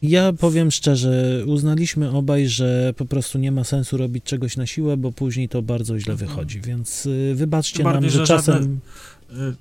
Ja powiem szczerze, uznaliśmy obaj, że po prostu nie ma sensu robić czegoś na siłę, bo później to bardzo źle Mhm. wychodzi, więc y, wybaczcie Tym nam, bardziej, że, że czasem... żadne- Y,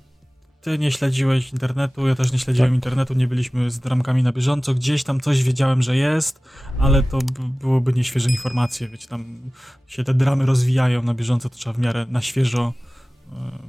Ty nie śledziłeś internetu, ja też nie śledziłem Tak. internetu, nie byliśmy z dramkami na bieżąco, gdzieś tam coś wiedziałem, że jest, ale to byłoby nieświeże informacje, wiecie, tam się te dramy rozwijają na bieżąco, to trzeba w miarę na świeżo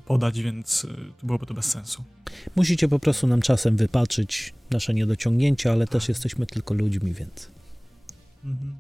podać, więc y, byłoby to bez sensu. Musicie po prostu nam czasem wypaczyć nasze niedociągnięcia, ale też jesteśmy tylko ludźmi, więc... Mhm.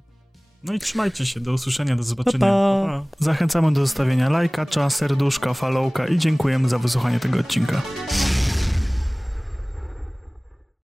No i trzymajcie się, do usłyszenia, do zobaczenia. Pa, pa. Zachęcamy do zostawienia lajka, serduszka, followka i dziękujemy za wysłuchanie tego odcinka.